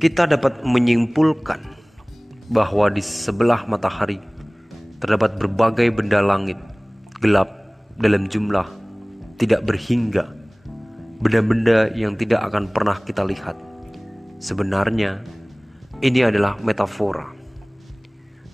Kita dapat menyimpulkan bahwa di sebelah matahari terdapat berbagai benda langit gelap dalam jumlah tidak berhingga, benda-benda yang tidak akan pernah kita lihat. Sebenarnya, ini adalah metafora,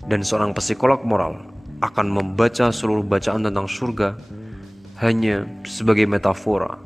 dan seorang psikolog moral akan membaca seluruh bacaan tentang surga hanya sebagai metafora,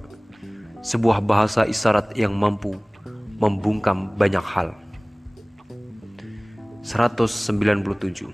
sebuah bahasa isyarat yang mampu membungkam banyak hal. 197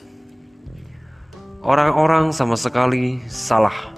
Orang-orang sama sekali salah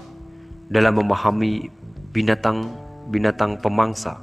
dalam memahami binatang-binatang pemangsa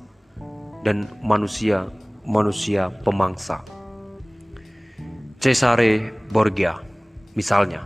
dan manusia-manusia pemangsa. Cesare Borgia misalnya,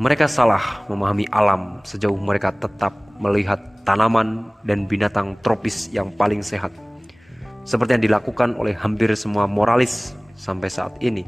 mereka salah memahami alam sejauh mereka tetap melihat tanaman dan binatang tropis yang paling sehat. Seperti yang dilakukan oleh hampir semua moralis sampai saat ini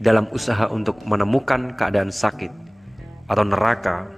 dalam usaha untuk menemukan keadaan sakit atau neraka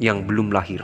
yang belum lahir.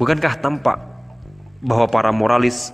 Bukankah tampak bahwa para moralis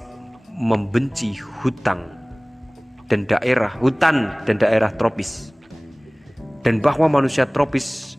membenci hutang dan daerah hutan dan daerah tropis dan bahwa manusia tropis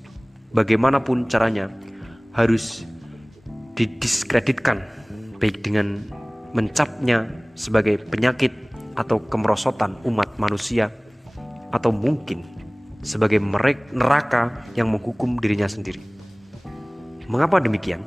bagaimanapun caranya harus didiskreditkan baik dengan mencapnya sebagai penyakit atau kemerosotan umat manusia atau mungkin sebagai neraka yang menghukum dirinya sendiri. Mengapa demikian?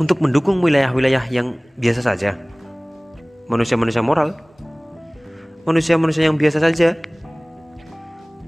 Untuk mendukung wilayah-wilayah yang biasa saja, manusia-manusia moral, manusia-manusia yang biasa saja.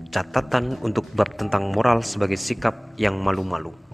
Catatan untuk bab tentang moral sebagai sikap yang malu-malu.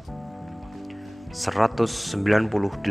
198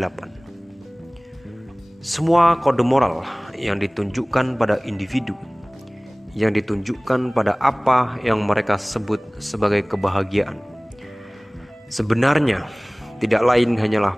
Semua kode moral yang ditunjukkan pada individu yang ditunjukkan pada apa yang mereka sebut sebagai kebahagiaan. Sebenarnya, tidak lain hanyalah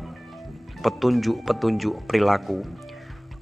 petunjuk-petunjuk perilaku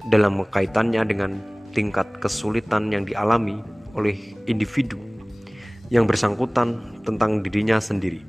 dalam kaitannya dengan tingkat kesulitan yang dialami oleh individu yang bersangkutan tentang dirinya sendiri.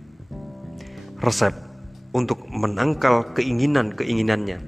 Resep untuk menangkal keinginan-keinginannya,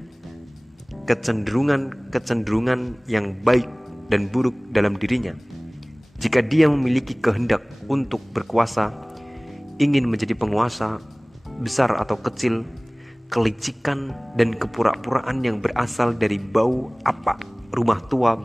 kecenderungan-kecenderungan yang baik dan buruk dalam dirinya jika dia memiliki kehendak untuk berkuasa, ingin menjadi penguasa, besar atau kecil, kelicikan dan kepura-puraan yang berasal dari bau apa rumah tua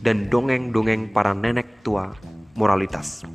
dan dongeng-dongeng para nenek tua moralitas.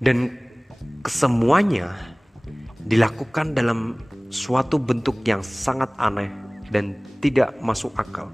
Dan kesemuanya dilakukan dalam suatu bentuk yang sangat aneh dan tidak masuk akal.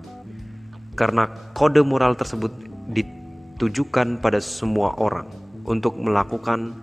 Karena kode moral tersebut ditujukan pada semua orang untuk melakukan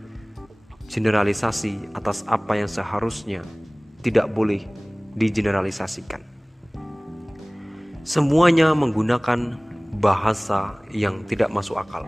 generalisasi atas apa yang seharusnya tidak boleh digeneralisasikan. Semuanya menggunakan bahasa yang tidak masuk akal.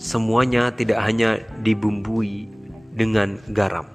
Semuanya tidak hanya dibumbui dengan garam,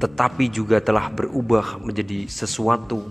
tetapi juga telah berubah menjadi sesuatu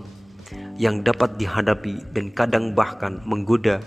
yang dapat dihadapi dan kadang bahkan menggoda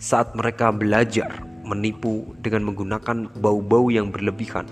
saat mereka belajar menipu dengan menggunakan bau-bau yang berlebihan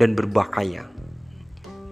dan berbahaya.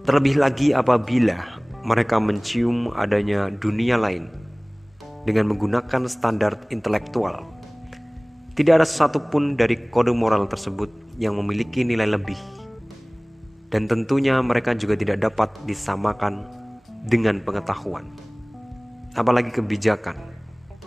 Terlebih lagi apabila mereka mencium adanya dunia lain dengan menggunakan standar intelektual. Tidak ada satupun dari kode moral tersebut yang memiliki nilai lebih. Dan tentunya mereka juga tidak dapat disamakan dengan pengetahuan. Apalagi kebijakan.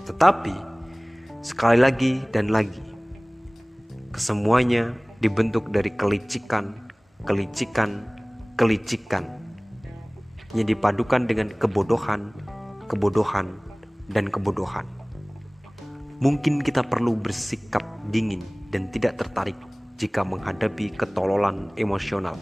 Tetapi sekali lagi dan lagi. Kesemuanya dibentuk dari kelicikan, kelicikan, kelicikan yang dipadukan dengan kebodohan, kebodohan, dan kebodohan. Mungkin kita perlu bersikap dingin dan tidak tertarik jika menghadapi ketololan emosional.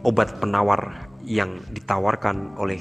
Obat penawar yang ditawarkan oleh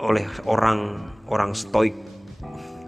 oleh orang-orang stoik.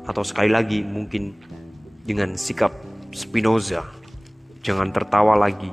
Atau sekali lagi mungkin dengan sikap Spinoza. Jangan tertawa lagi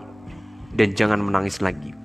dan jangan menangis lagi.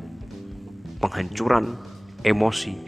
Penghancuran emosi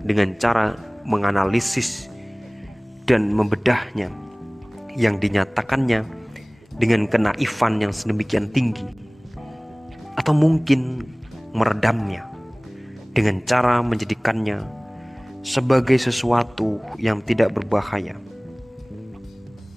dengan cara menganalisis dan membedahnya yang dinyatakannya dengan kenaifan yang sedemikian tinggi atau mungkin meredamnya dengan cara menjadikannya sebagai sesuatu yang tidak berbahaya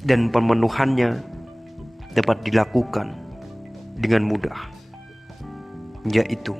dan pemenuhannya dapat dilakukan dengan mudah, yaitu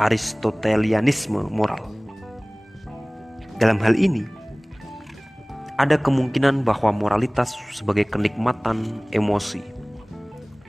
Aristotelianisme moral. Dalam hal ini, ada kemungkinan bahwa moralitas sebagai kenikmatan emosi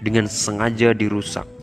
dengan sengaja dirusak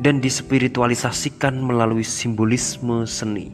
dan dispiritualisasikan melalui simbolisme seni,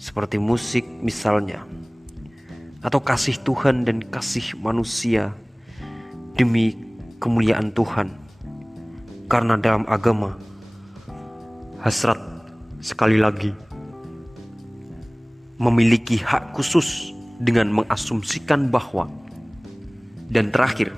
seperti musik misalnya atau kasih Tuhan dan kasih manusia demi kemuliaan Tuhan. Karena dalam agama hasrat sekali lagi memiliki hak khusus dengan mengasumsikan bahwa dan terakhir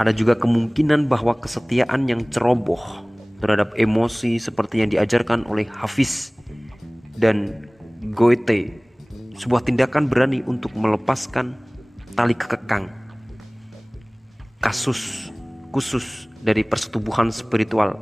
ada juga kemungkinan bahwa kesetiaan yang ceroboh terhadap emosi seperti yang diajarkan oleh Hafiz dan Goethe sebuah tindakan berani untuk melepaskan tali kekekang. Kasus khusus dari persetubuhan spiritual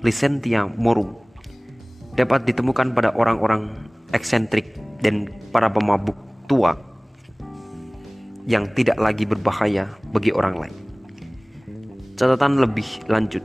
Licentia Morum dapat ditemukan pada orang-orang eksentrik dan para pemabuk tua yang tidak lagi berbahaya bagi orang lain. catatan lebih lanjut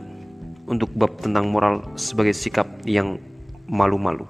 untuk bab tentang moral sebagai sikap yang malu-malu.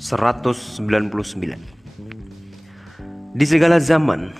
199 Di segala zaman,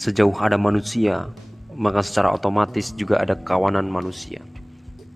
sejauh ada manusia, maka secara otomatis juga ada kawanan manusia,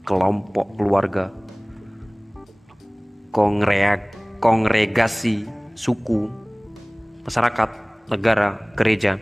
kelompok keluarga, kongreg kongregasi, suku, masyarakat, negara, gereja,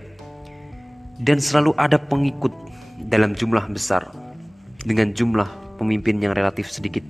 dan selalu ada pengikut dalam jumlah besar dengan jumlah pemimpin yang relatif sedikit.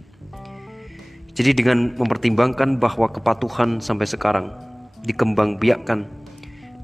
Jadi dengan mempertimbangkan bahwa kepatuhan sampai sekarang dikembang biakkan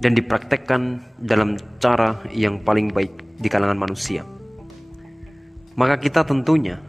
dan dipraktekkan dalam cara yang paling baik di kalangan manusia. Maka kita tentunya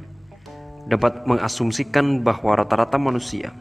dapat mengasumsikan bahwa rata-rata manusia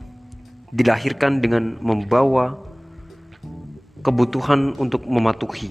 dilahirkan dengan membawa kebutuhan untuk mematuhi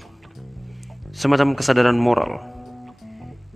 semacam kesadaran moral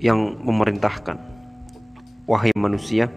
yang memerintahkan wahai manusia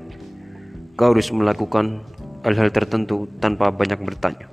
kau harus melakukan hal-hal tertentu tanpa banyak bertanya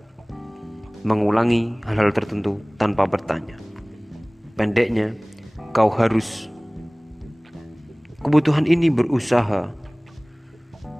mengulangi hal-hal tertentu tanpa bertanya pendeknya kau harus kebutuhan ini berusaha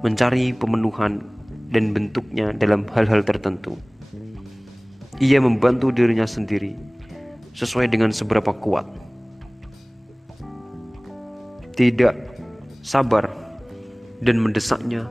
mencari pemenuhan dan bentuknya dalam hal-hal tertentu. Ia membantu dirinya sendiri sesuai dengan seberapa kuat. Tidak sabar dan mendesaknya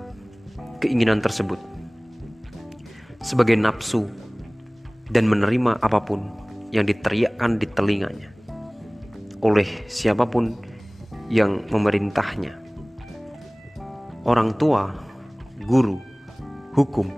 keinginan tersebut sebagai nafsu dan menerima apa pun yang diteriakkan di telinganya oleh siapa pun yang memerintahnya. Orang tua, guru, hukum,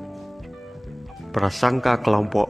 prasangka kelompok,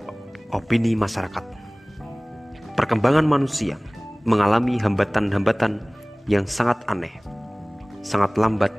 opini masyarakat. Perkembangan manusia mengalami hambatan-hambatan yang sangat aneh, sangat lambat,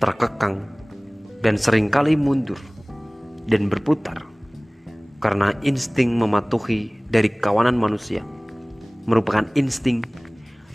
terkekang, dan sering kali mundur dan berputar karena insting mematuhi dari kawanan manusia merupakan insting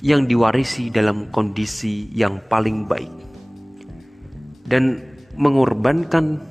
yang diwarisi dalam kondisi yang paling baik dan mengorbankan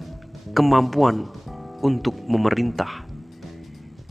kemampuan untuk memerintah.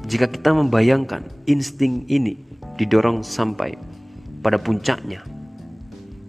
Jika kita membayangkan insting ini didorong sampai pada puncaknya,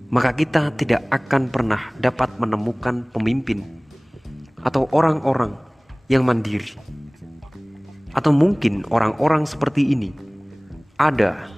maka kita tidak akan pernah dapat menemukan pemimpin atau orang-orang yang mandiri. Atau mungkin orang-orang seperti ini ada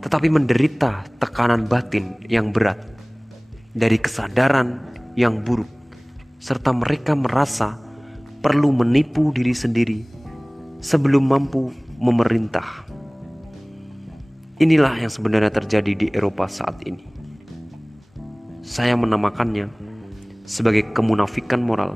tetapi menderita tekanan batin yang berat dari kesadaran yang buruk serta mereka merasa perlu menipu diri sendiri sebelum mampu memerintah. Inilah yang sebenarnya terjadi di Eropa saat ini. Saya menamakannya sebagai kemunafikan moral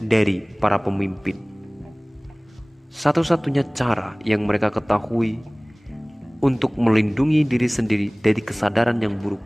dari para pemimpin. Satu-satunya cara yang mereka ketahui untuk melindungi diri sendiri dari kesadaran yang buruk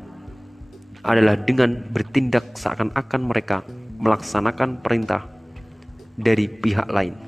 adalah dengan bertindak seakan-akan mereka melaksanakan perintah dari pihak lain.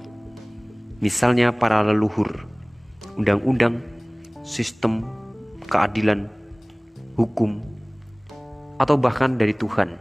Misalnya para leluhur, undang-undang, sistem, keadilan, hukum, atau bahkan dari Tuhan.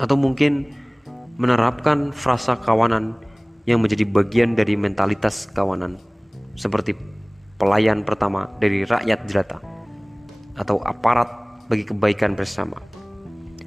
Atau mungkin menerapkan frasa kawanan yang menjadi bagian dari mentalitas kawanan seperti pelayan pertama dari rakyat jelata atau aparat bagi kebaikan bersama.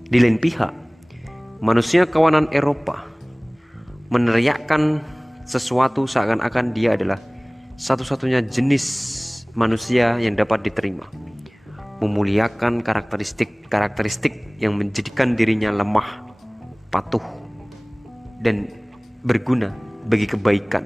Di lain pihak, Manusia kawanan Eropa meneriakkan sesuatu seakan-akan dia adalah satu-satunya jenis manusia yang dapat diterima. Memuliakan karakteristik-karakteristik yang menjadikan dirinya lemah, patuh, dan berguna bagi kebaikan.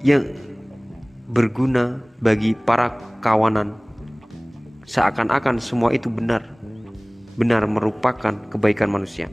Yang berguna bagi para kawanan seakan-akan semua itu benar benar merupakan kebaikan manusia.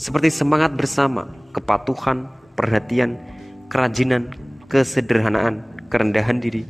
Seperti semangat bersama, kepatuhan, perhatian, kerajinan, kesederhanaan, kerendahan diri,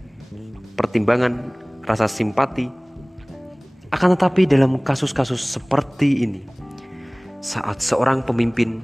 pertimbangan, rasa simpati. Akan tetapi dalam kasus-kasus seperti ini, saat seorang pemimpin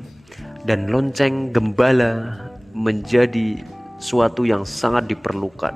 dan lonceng gembala menjadi suatu yang sangat diperlukan,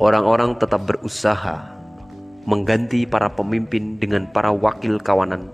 orang-orang tetap berusaha mengganti para pemimpin dengan para wakil kawanan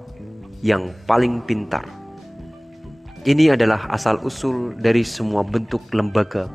yang paling pintar. Ini adalah asal-usul dari semua bentuk lembaga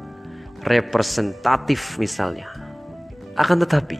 representatif misalnya. Akan tetapi,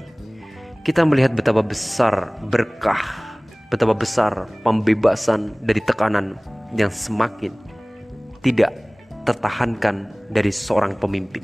kita melihat betapa besar berkah, betapa besar pembebasan dari tekanan yang semakin tidak tertahankan dari seorang pemimpin.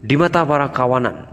Di mata para kawanan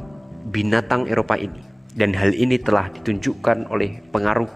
binatang Eropa ini, dan hal ini telah ditunjukkan oleh pengaruh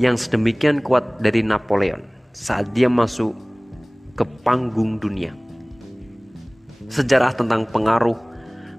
yang sedemikian kuat dari Napoleon saat dia masuk ke panggung dunia. Sejarah tentang pengaruh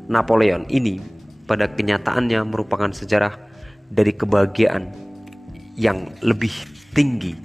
Napoleon ini pada kenyataannya merupakan sejarah dari kebahagiaan yang lebih tinggi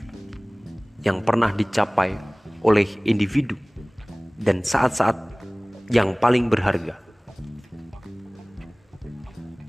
yang pernah dicapai oleh individu dan saat-saat yang paling berharga.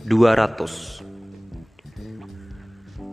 200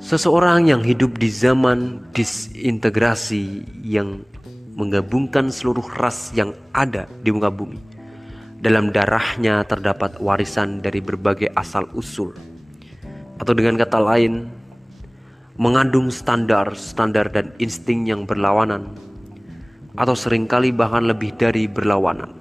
Seseorang yang hidup di zaman disintegrasi yang menggabungkan seluruh ras yang ada di muka bumi. Dalam darahnya terdapat warisan dari berbagai asal-usul. Atau dengan kata lain, mengandung standar-standar dan insting yang berlawanan atau sering kali bahkan lebih dari berlawanan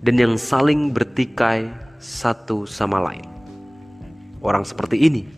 dan yang saling bertikai satu sama lain. Orang seperti ini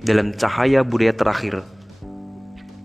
dalam cahaya budaya terakhir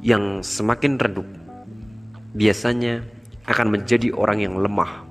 yang semakin redup, biasanya akan menjadi orang yang lemah.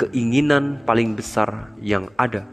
Keinginan paling besar yang ada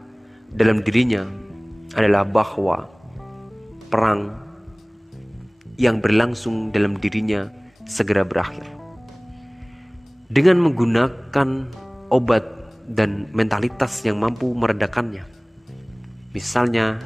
dalam dirinya adalah bahwa perang yang berlangsung dalam dirinya segera berakhir. Dengan menggunakan obat dan mentalitas yang mampu meredakannya, misalnya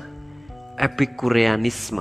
epikureanisme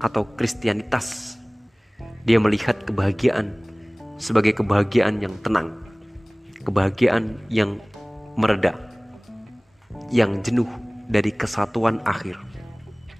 atau kristianitas. Dia melihat kebahagiaan sebagai kebahagiaan yang tenang, kebahagiaan yang mereda, yang jenuh dari kesatuan akhir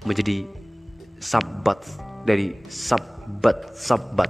menjadi sabat dari sabat sabat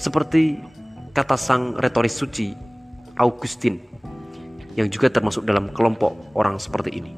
seperti kata sang retoris suci Augustin yang juga termasuk dalam kelompok orang seperti ini.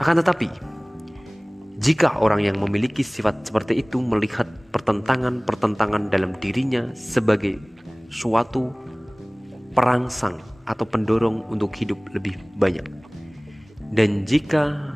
Akan tetapi, jika orang yang memiliki sifat seperti itu melihat pertentangan-pertentangan dalam dirinya sebagai suatu perangsang atau pendorong untuk hidup lebih banyak, dan jika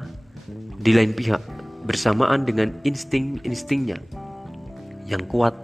di lain pihak bersamaan dengan insting-instingnya yang kuat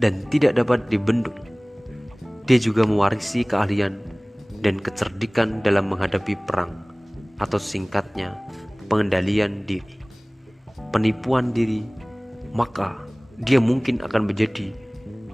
dan tidak dapat dibendung, dia juga mewarisi keahlian dan kecerdikan dalam menghadapi perang atau singkatnya pengendalian diri, penipuan diri, maka dia mungkin akan menjadi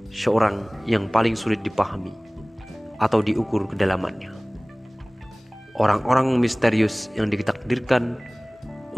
seorang yang paling sulit dipahami atau diukur kedalamannya. Orang-orang misterius yang ditakdirkan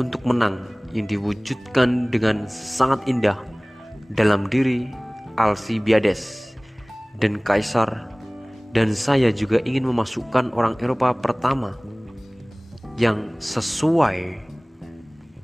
untuk menang yang diwujudkan dengan sangat indah dalam diri Alcibiades dan Kaisar dan saya juga ingin memasukkan orang Eropa pertama yang sesuai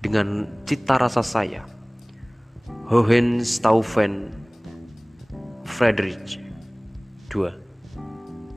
dengan cita rasa saya. Hohenstaufen Friedrich II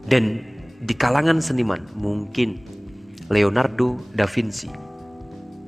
dan di kalangan seniman mungkin Leonardo da Vinci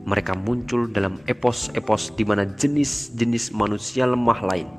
mereka muncul dalam epos-epos di mana jenis-jenis manusia lemah lain.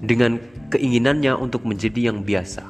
Dengan keinginannya untuk menjadi yang biasa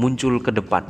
muncul ke depan.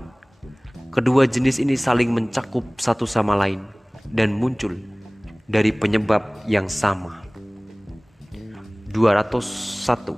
Kedua jenis ini saling mencakup satu sama lain dan muncul dari penyebab yang sama. 201.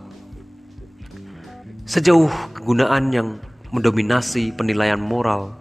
Sejauh kegunaan yang mendominasi penilaian moral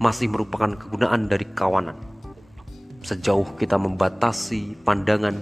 masih merupakan kegunaan dari kawanan. Sejauh kita membatasi pandangan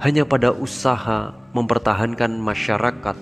hanya pada usaha mempertahankan masyarakat,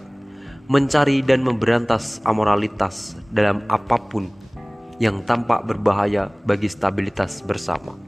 mencari dan memberantas amoralitas dalam apa pun yang tampak berbahaya bagi stabilitas bersama.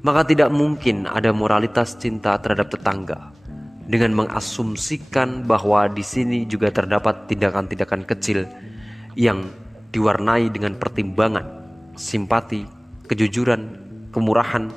Maka tidak mungkin ada moralitas cinta terhadap tetangga. Dengan mengasumsikan bahwa di sini juga terdapat tindakan-tindakan kecil yang diwarnai dengan pertimbangan, simpati, kejujuran, kemurahan,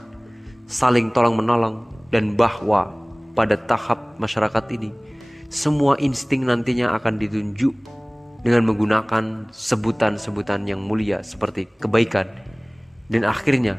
saling tolong-menolong, dan bahwa pada tahap masyarakat ini semua insting nantinya akan ditunjuk dengan menggunakan sebutan-sebutan yang mulia seperti kebaikan. Dan akhirnya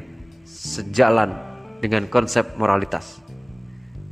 sejalan dengan konsep moralitas.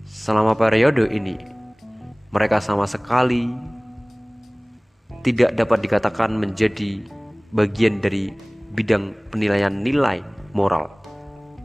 Selama periode ini, mereka sama sekali tidak dapat dikatakan menjadi bagian dari bidang penilaian nilai moral.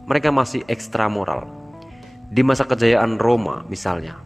Mereka masih ekstra moral. Di masa kejayaan Roma misalnya,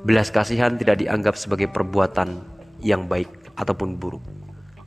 belas kasihan tidak dianggap sebagai perbuatan yang baik ataupun buruk.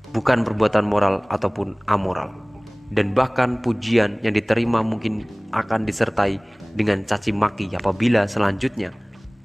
Bukan perbuatan moral ataupun amoral. Dan bahkan pujian yang diterima mungkin akan disertai dengan caci maki apabila selanjutnya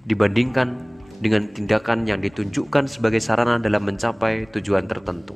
dibandingkan dengan tindakan yang ditunjukkan sebagai sarana dalam mencapai tujuan tertentu.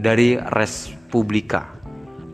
Dari Respublika,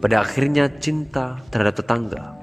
pada akhirnya cinta terhadap tetangga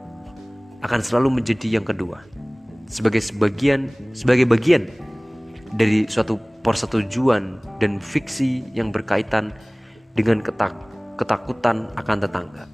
akan selalu menjadi yang kedua sebagai sebagian sebagai bagian dari suatu persetujuan dan fiksi yang berkaitan dengan ketak, ketakutan akan tetangga.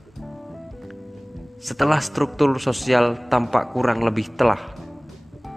Setelah struktur sosial tampak kurang lebih telah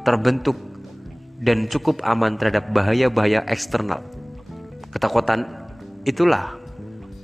terbentuk dan cukup aman terhadap bahaya-bahaya eksternal. Ketakutan itulah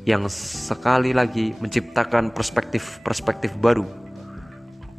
yang sekali lagi menciptakan perspektif-perspektif baru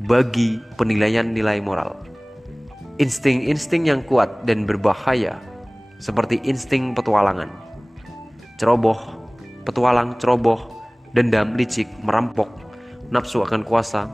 bagi penilaian nilai moral. Insting-insting yang kuat dan berbahaya seperti insting petualangan, ceroboh, petualang, ceroboh, dendam, licik, merampok, nafsu akan kuasa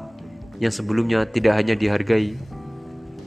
yang sebelumnya tidak hanya dihargai,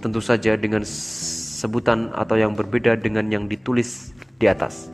tentu saja dengan sebutan atau yang berbeda dengan yang ditulis di atas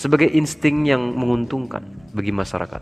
sebagai insting yang menguntungkan bagi masyarakat,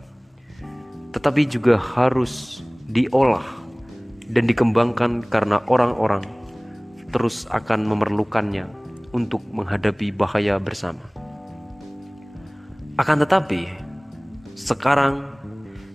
tetapi juga harus diolah dan dikembangkan karena orang-orang terus akan memerlukannya untuk menghadapi bahaya bersama. Akan tetapi, sekarang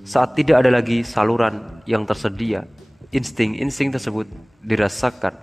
saat tidak ada lagi saluran yang tersedia, insting-insting tersebut dirasakan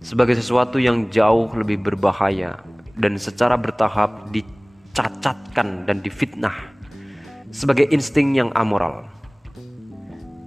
sebagai sesuatu yang jauh lebih berbahaya dan secara bertahap di dicacatkan dan difitnah sebagai insting yang amoral.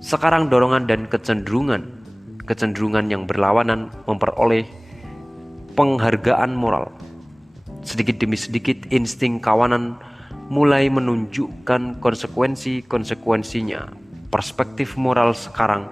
Sekarang dorongan dan kecenderungan, kecenderungan yang berlawanan memperoleh penghargaan moral. Sedikit demi sedikit insting kawanan mulai menunjukkan konsekuensi-konsekuensinya. Perspektif moral sekarang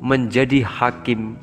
menjadi hakim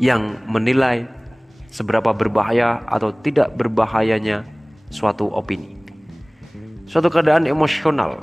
yang menilai seberapa berbahaya atau tidak berbahayanya suatu opini suatu keadaan emosional,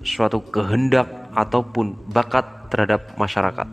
suatu kehendak ataupun bakat terhadap masyarakat,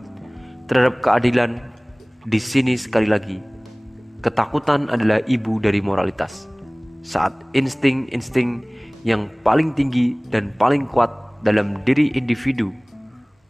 terhadap keadilan. Di sini sekali lagi, ketakutan adalah ibu dari moralitas. Saat insting-insting yang paling tinggi dan paling kuat dalam diri individu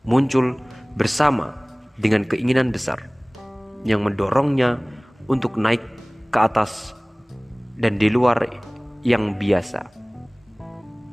muncul bersama dengan keinginan besar yang mendorongnya untuk naik ke atas dan di luar yang biasa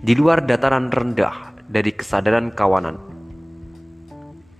di luar dataran rendah dari kesadaran kawanan,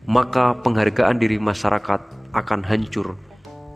maka penghargaan diri masyarakat akan hancur.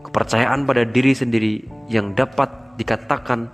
Kepercayaan pada diri sendiri yang dapat dikatakan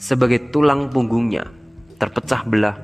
sebagai tulang punggungnya terpecah belah,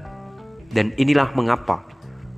dan inilah mengapa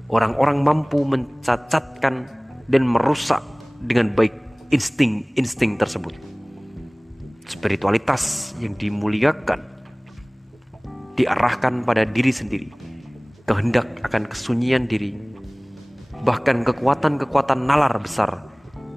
orang-orang mampu mencacatkan dan merusak dengan baik insting-insting tersebut. Spiritualitas yang dimuliakan diarahkan pada diri sendiri, kehendak akan kesunyian diri, bahkan kekuatan-kekuatan nalar besar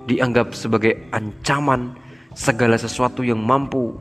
dianggap sebagai ancaman segala sesuatu yang mampu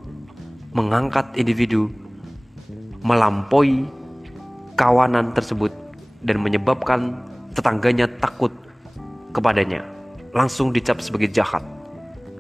mengangkat individu melampaui kawanan tersebut dan menyebabkan tetangganya takut kepadanya langsung dicap sebagai jahat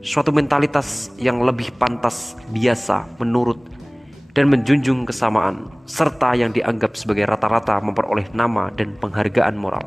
suatu mentalitas yang lebih pantas biasa menurut dan menjunjung kesamaan, serta yang dianggap sebagai rata-rata memperoleh nama dan penghargaan moral.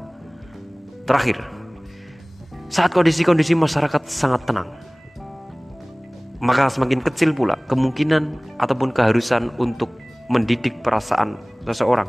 Terakhir, saat kondisi-kondisi masyarakat sangat tenang, maka semakin kecil pula kemungkinan ataupun keharusan untuk mendidik perasaan seseorang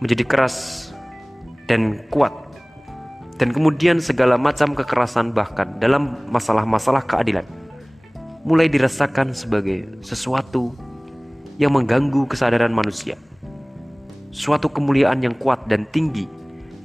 menjadi keras dan kuat. Dan kemudian segala macam kekerasan bahkan dalam masalah-masalah keadilan mulai dirasakan sebagai sesuatu yang mengganggu kesadaran manusia. Suatu kemuliaan yang kuat dan tinggi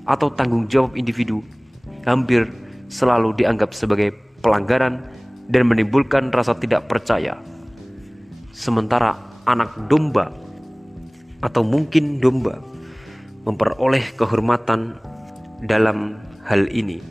atau tanggung jawab individu hampir selalu dianggap sebagai pelanggaran dan menimbulkan rasa tidak percaya. Sementara anak domba atau mungkin domba memperoleh kehormatan dalam hal ini.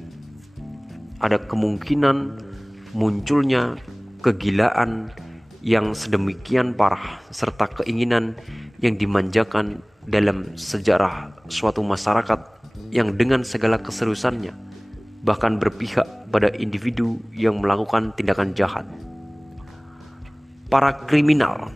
Ada kemungkinan munculnya kegilaan yang sedemikian parah serta keinginan yang dimanjakan dalam sejarah suatu masyarakat yang dengan segala keseriusannya bahkan berpihak pada individu yang melakukan tindakan jahat. Para kriminal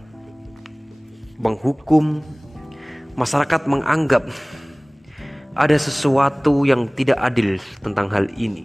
menghukum masyarakat menganggap ada sesuatu yang tidak adil tentang hal ini.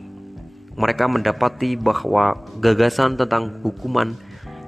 Mereka mendapati bahwa gagasan tentang hukuman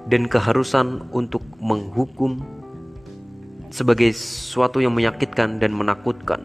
dan keharusan untuk menghukum sebagai sesuatu yang menyakitkan dan menakutkan.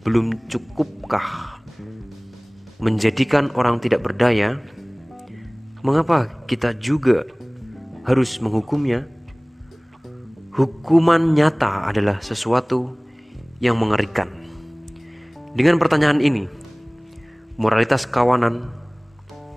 Belum cukupkah menjadikan orang tidak berdaya? Mengapa kita juga harus menghukumnya? Hukuman nyata adalah sesuatu yang mengerikan. Dengan pertanyaan ini, moralitas kawanan,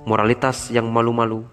moralitas yang malu-malu,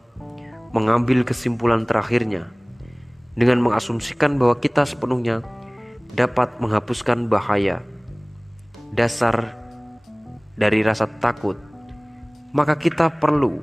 mengambil kesimpulan terakhirnya dengan mengasumsikan bahwa kita sepenuhnya dapat menghapuskan bahaya dasar dari rasa takut, maka kita perlu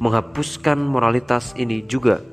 menghapuskan moralitas ini juga.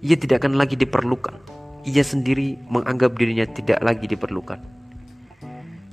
Ia tidak akan lagi diperlukan. Ia sendiri menganggap dirinya tidak lagi diperlukan.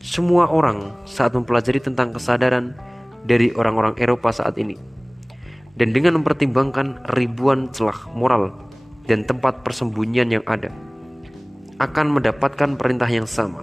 Semua orang saat mempelajari tentang kesadaran dari orang-orang Eropa saat ini dan dengan mempertimbangkan ribuan celah moral dan tempat persembunyian yang ada akan mendapatkan perintah yang sama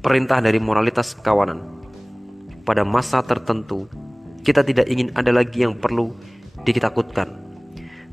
perintah dari moralitas kawanan pada masa tertentu kita tidak ingin ada lagi yang perlu ditakutkan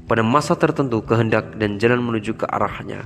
pada masa tertentu kehendak dan jalan menuju ke arahnya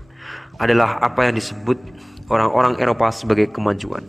adalah apa yang disebut orang-orang Eropa sebagai kemajuan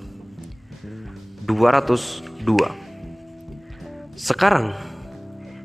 202 sekarang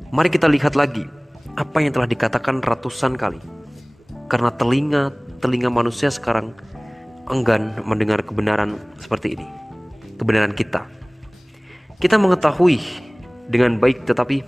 Mari kita lihat lagi apa yang telah dikatakan ratusan kali. Karena telinga-telinga manusia sekarang enggan mendengar kebenaran seperti ini. Kebenaran kita. Kita mengetahui dengan baik tetapi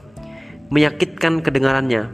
menyakitkan kedengarannya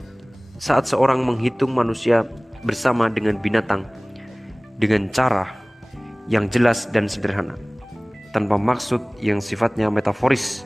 saat seorang menghitung manusia bersama dengan binatang dengan cara yang jelas dan sederhana tanpa maksud yang sifatnya metaforis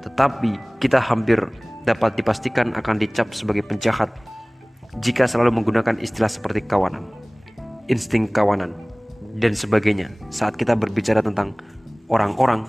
tetapi kita hampir dapat dipastikan akan dicap sebagai penjahat jika selalu menggunakan istilah seperti kawanan, insting kawanan, dan sebagainya saat kita berbicara tentang orang-orang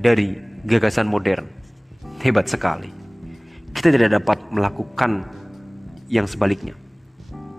dari gagasan modern. Hebat sekali. Kita tidak dapat melakukan yang sebaliknya.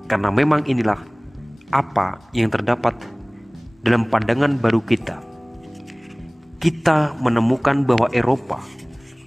Karena memang inilah apa yang terdapat dalam pandangan baru kita. Kita menemukan bahwa Eropa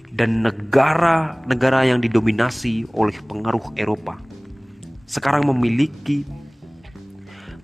dan negara-negara yang didominasi oleh pengaruh Eropa sekarang memiliki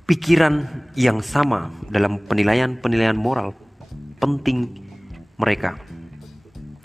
pikiran yang sama dalam penilaian-penilaian moral penting mereka.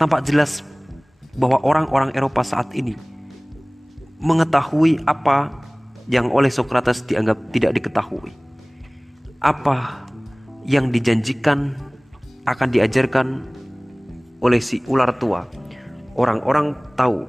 Tampak jelas bahwa orang-orang Eropa saat ini mengetahui apa yang oleh Socrates dianggap tidak diketahui. Apa yang dijanjikan akan diajarkan oleh si ular tua, orang-orang tahu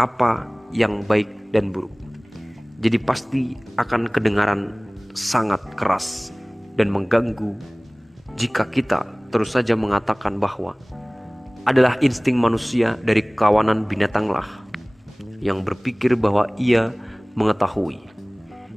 apa yang baik dan buruk. Jadi pasti akan kedengaran sangat keras dan mengganggu jika kita terus saja mengatakan bahwa adalah insting manusia dari kawanan binatanglah yang berpikir bahwa ia mengetahui,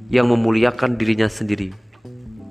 yang memuliakan dirinya sendiri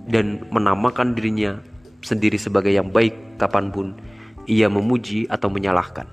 dan menamakan dirinya sendiri sebagai yang baik kapan pun ia memuji atau menyalahkan.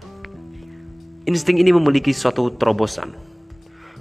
Insting ini memiliki suatu terobosan,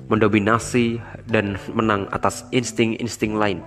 mendominasi dan menang atas insting-insting lain,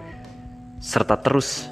serta terus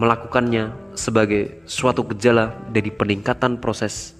melakukannya sebagai suatu gejala dari peningkatan proses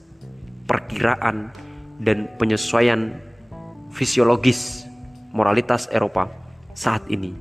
perkiraan dan penyesuaian fisiologis moralitas Eropa saat ini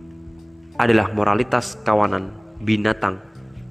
adalah moralitas kawanan binatang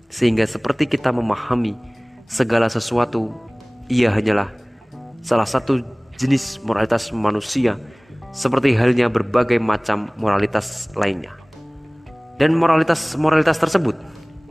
sehingga seperti kita memahami segala sesuatu ia hanyalah salah satu jenis moralitas manusia seperti halnya berbagai macam moralitas lainnya. Dan moralitas-moralitas tersebut,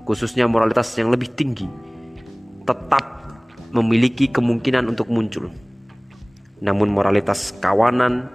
khususnya moralitas yang lebih tinggi, tetap memiliki kemungkinan untuk muncul. Namun moralitas kawanan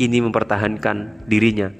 ini mempertahankan dirinya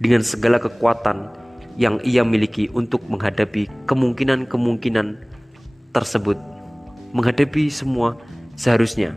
dengan segala kekuatan yang ia miliki untuk menghadapi kemungkinan-kemungkinan tersebut menghadapi semua seharusnya.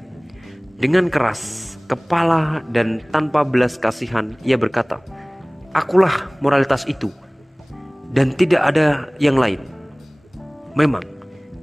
Dengan keras kepala dan tanpa belas kasihan ia berkata, akulah moralitas itu dan tidak ada yang lain. Memang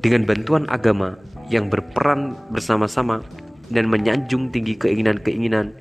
dengan bantuan agama yang berperan bersama-sama dan menyanjung tinggi keinginan-keinginan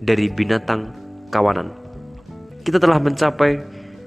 dari binatang kawanan. Kita telah mencapai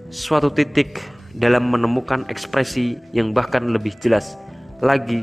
suatu titik dalam menemukan ekspresi yang bahkan lebih jelas lagi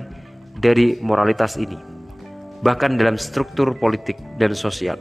dari moralitas ini, bahkan dalam struktur politik dan sosial.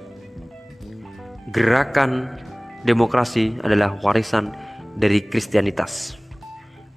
Gerakan demokrasi adalah warisan dari Kristianitas.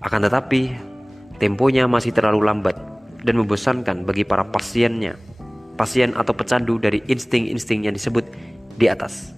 Akan tetapi, temponya masih terlalu lambat dan membosankan bagi para pasiennya, pasien atau pecandu dari insting-insting yang disebut di atas.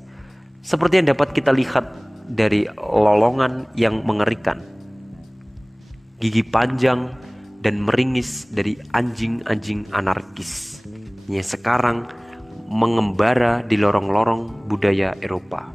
Seperti yang dapat kita lihat dari lolongan yang mengerikan, gigi panjang dan meringis dari anjing-anjing anarkis yang sekarang mengembara di lorong-lorong budaya Eropa.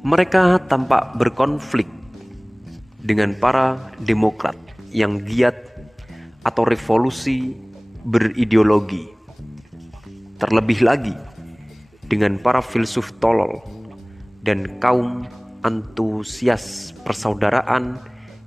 Mereka tampak berkonflik dengan para demokrat yang giat atau revolusi berideologi. Terlebih lagi dengan para filsuf tolol dan kaum antusias persaudaraan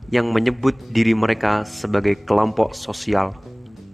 yang menyebut diri mereka sebagai kelompok sosial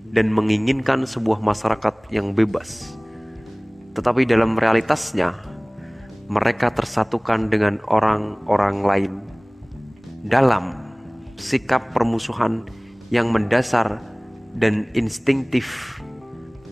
dan menginginkan sebuah masyarakat yang bebas. Tetapi dalam realitasnya, mereka tersatukan dengan orang-orang lain dalam sikap permusuhan yang mendasar dan instinktif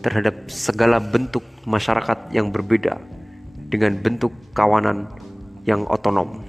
terhadap segala bentuk masyarakat yang berbeda dengan bentuk kawanan yang otonom.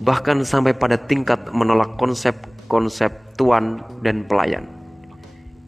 Bahkan sampai pada tingkat menolak konsep-konsep tuan dan pelayan.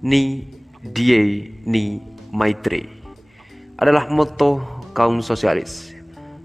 Ni die ni maitre adalah moto kaum sosialis.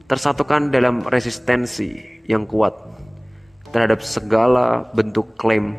Tersatukan dalam resistensi yang kuat terhadap segala bentuk klaim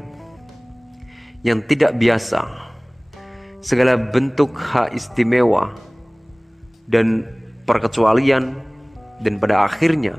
yang tidak biasa, segala bentuk hak istimewa dan perkecualian dan pada akhirnya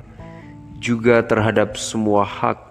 juga terhadap semua hak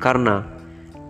karena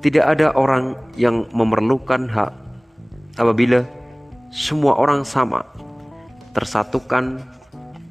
tidak ada orang yang memerlukan hak apabila semua orang sama tersatukan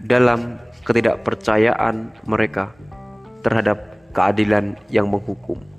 dalam ketidakpercayaan mereka terhadap keadilan yang menghukum.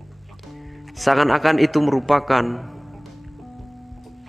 Seakan-akan itu merupakan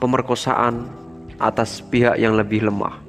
pemerkosaan atas pihak yang lebih lemah.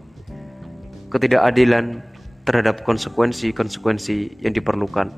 Ketidakadilan terhadap konsekuensi-konsekuensi yang diperlukan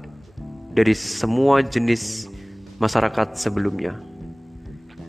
dari semua jenis masyarakat sebelumnya.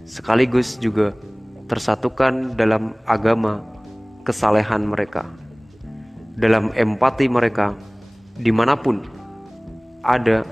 Sekaligus juga tersatukan dalam agama kesalehan mereka, dalam empati mereka, di mana pun ada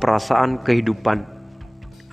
perasaan kehidupan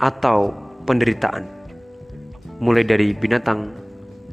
atau penderitaan, mulai dari binatang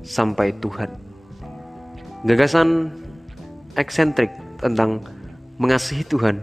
sampai Tuhan. Gagasan eksentrik tentang mengasihi Tuhan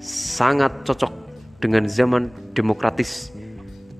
sangat cocok dengan zaman demokratis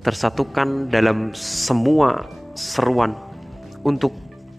tersatukan dalam semua seruan untuk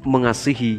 mengasihi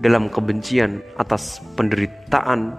dalam kebencian atas penderitaan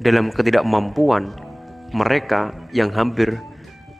dalam ketidakmampuan mereka yang hampir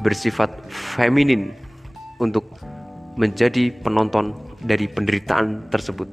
bersifat feminin untuk menjadi penonton dari penderitaan tersebut.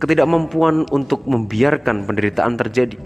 Ketidakmampuan untuk membiarkan penderitaan terjadi,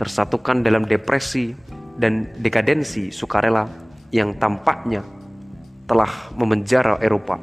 tersatukan dalam depresi dan dekadensi sukarela yang tampaknya telah memenjara Eropa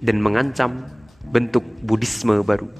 dan mengancam bentuk Buddhisme baru,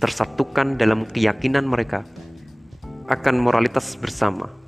tersatukan dalam keyakinan mereka akan moralitas bersama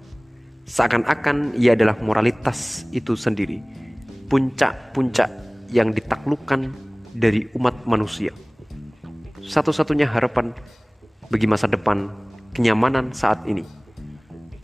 Seakan-akan ia adalah moralitas itu sendiri, puncak-puncak yang ditaklukkan dari umat manusia. Satu-satunya harapan bagi masa depan kenyamanan saat ini.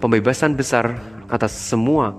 Pembebasan besar atas semua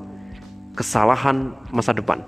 kesalahan masa depan.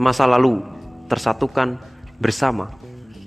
Masa lalu tersatukan bersama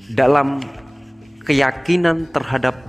dalam keyakinan terhadap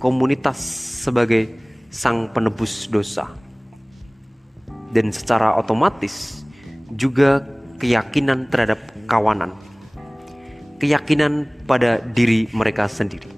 komunitas sebagai sang penebus dosa. Dan secara otomatis juga keyakinan terhadap kawanan. Keyakinan pada diri mereka sendiri.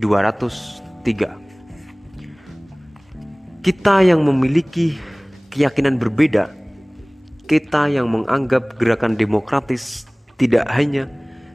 203. Kita yang memiliki keyakinan berbeda, kita yang menganggap gerakan demokratis tidak hanya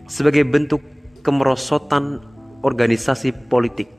sebagai bentuk kemerosotan organisasi politik,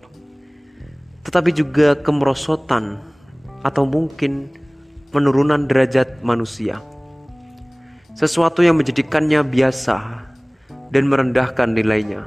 tetapi juga kemerosotan atau mungkin penurunan derajat manusia. Sesuatu yang menjadikannya biasa dan merendahkan nilainya,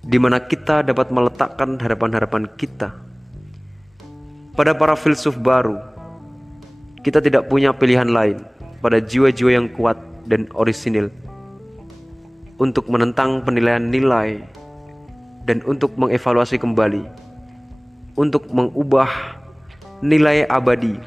di mana kita dapat meletakkan harapan-harapan kita. Pada para filsuf baru, kita tidak punya pilihan lain pada jiwa-jiwa yang kuat dan orisinil untuk menentang penilaian nilai dan untuk mengevaluasi kembali, untuk mengubah nilai abadi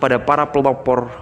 pada para pelopor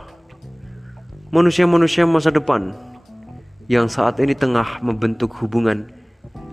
manusia-manusia masa depan yang saat ini tengah membentuk hubungan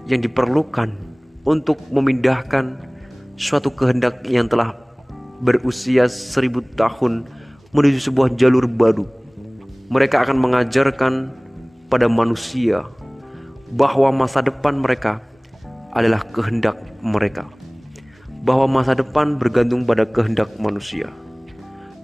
yang diperlukan untuk memindahkan suatu kehendak yang telah berusia seribu tahun menuju sebuah jalur baru. Mereka akan mengajarkan pada manusia bahwa masa depan mereka adalah kehendak mereka, bahwa masa depan bergantung pada kehendak manusia,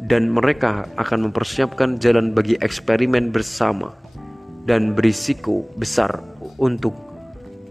dan mereka akan mempersiapkan jalan bagi eksperimen bersama dan berisiko besar untuk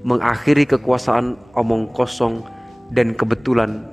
mengakhiri kekuasaan omong kosong dan kebetulan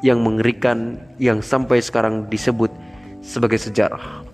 yang mengerikan yang sampai sekarang disebut sebagai sejarah.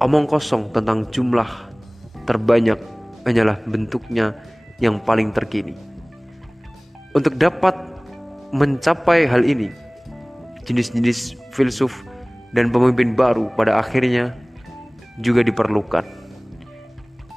Omong kosong tentang jumlah terbanyak hanyalah bentuknya yang paling terkini. Untuk dapat mencapai hal ini, jenis-jenis filsuf dan pemimpin baru pada akhirnya juga diperlukan.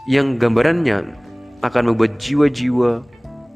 Yang gambarannya akan membuat jiwa-jiwa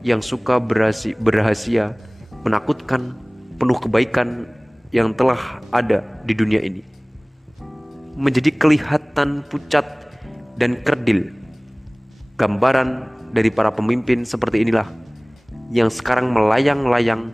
yang suka berhasil, berhasil menakutkan, penuh kebaikan yang telah ada di dunia ini. Menjadi kelihatan pucat dan kerdil. Gambaran dari para pemimpin seperti inilah yang sekarang melayang-layang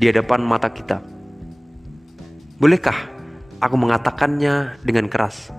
di hadapan mata kita. Bolehkah aku mengatakannya dengan keras?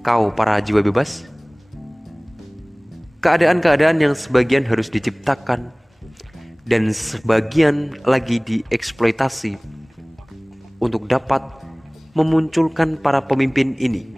Kau para jiwa bebas? Keadaan-keadaan yang sebagian harus diciptakan dan sebagian lagi dieksploitasi untuk dapat memunculkan para pemimpin ini.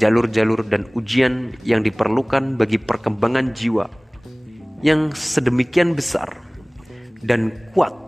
Jalur-jalur dan ujian yang diperlukan bagi perkembangan jiwa yang sedemikian besar dan kuat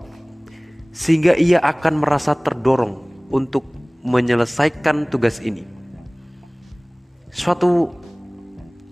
sehingga ia akan merasa terdorong untuk menyelesaikan tugas ini. Suatu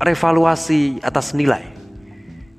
revaluasi atas nilai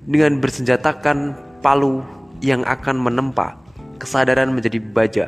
dengan bersenjatakan palu yang akan menempa kesadaran menjadi baja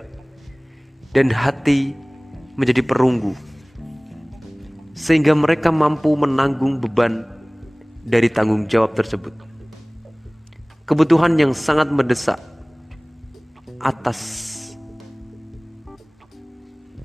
dan hati menjadi perunggu sehingga mereka mampu menanggung beban dari tanggung jawab tersebut. Kebutuhan yang sangat mendesak atas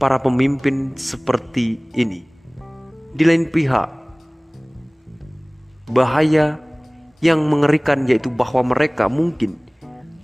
para pemimpin seperti ini. Di lain pihak, bahaya yang mengerikan yaitu bahwa mereka mungkin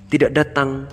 tidak datang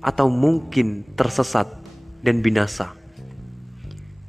atau mungkin tersesat dan binasa.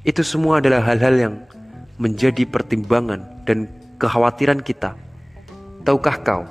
Itu semua adalah hal-hal yang menjadi pertimbangan dan kekhawatiran kita. Tahukah kau,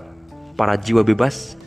para jiwa bebas?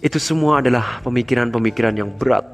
Itu semua adalah pemikiran-pemikiran yang berat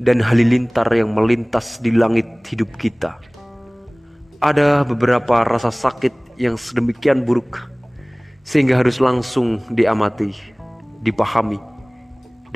dan halilintar yang melintas di langit hidup kita. Ada beberapa rasa sakit yang sedemikian buruk sehingga harus langsung diamati, dipahami,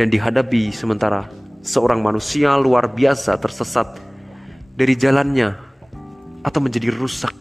dan dihadapi sementara seorang manusia luar biasa tersesat dari jalannya atau menjadi rusak.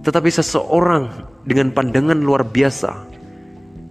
Tetapi seseorang dengan pandangan luar biasa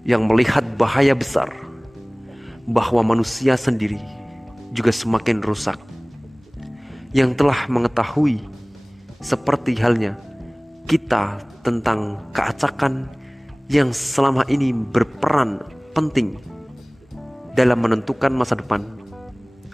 yang melihat bahaya besar bahwa manusia sendiri juga semakin rusak. Yang telah mengetahui seperti halnya kita tentang keacakan yang selama ini berperan penting dalam menentukan masa depan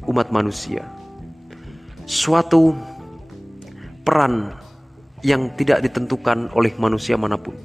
umat manusia. Suatu peran yang tidak ditentukan oleh manusia mana pun,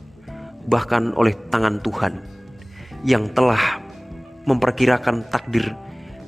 bahkan oleh tangan Tuhan yang telah memperkirakan takdir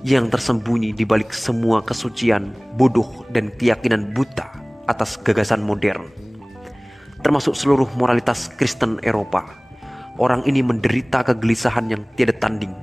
yang tersembunyi di balik semua kesucian, bodoh, dan keyakinan buta atas gagasan modern termasuk seluruh moralitas Kristen Eropa. Orang ini menderita kegelisahan yang tiada tanding.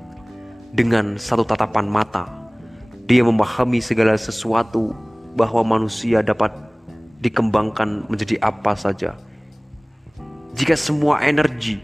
Dengan satu tatapan mata, dia memahami segala sesuatu bahwa manusia dapat dikembangkan menjadi apa saja jika semua energi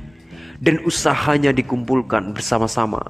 dan usahanya dikumpulkan bersama-sama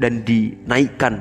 dan dinaikkan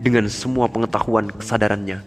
dengan semua pengetahuan kesadarannya,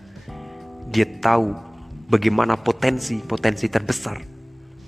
dia tahu bagaimana potensi-potensi terbesar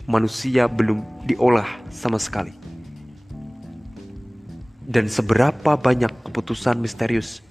manusia belum diolah sama sekali. Dan seberapa banyak keputusan misterius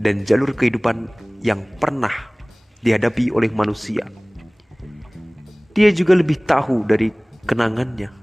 dan jalur kehidupan yang pernah dihadapi oleh manusia. Dia juga lebih tahu dari kenangannya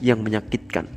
yang menyakitkan.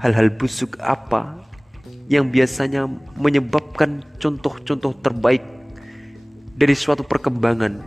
Hal-hal busuk apa yang biasanya menyebabkan contoh-contoh terbaik dari suatu perkembangan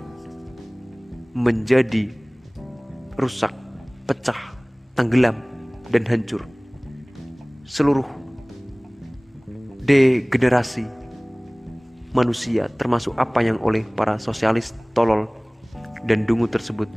menjadi rusak, pecah, tenggelam, dan hancur. Seluruh degenerasi manusia termasuk apa yang oleh para sosialis tolol dan dungu tersebut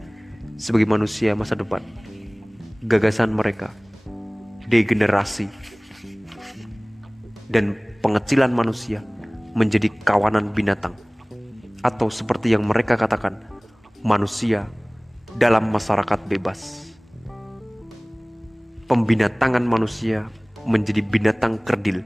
sebagai manusia masa depan. Gagasan mereka, degenerasi, dan pengecilan manusia menjadi kawanan binatang atau seperti yang mereka katakan manusia dalam masyarakat bebas. Pembinatangan manusia menjadi binatang kerdil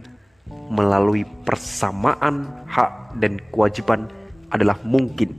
melalui persamaan hak dan kewajiban adalah mungkin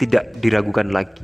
tidak diragukan lagi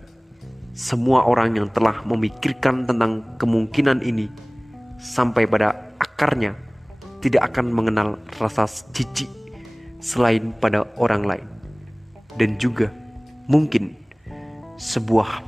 semua orang yang telah memikirkan tentang kemungkinan ini sampai pada akarnya tidak akan mengenal rasa jijik selain pada orang lain. Dan juga mungkin sebuah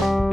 thank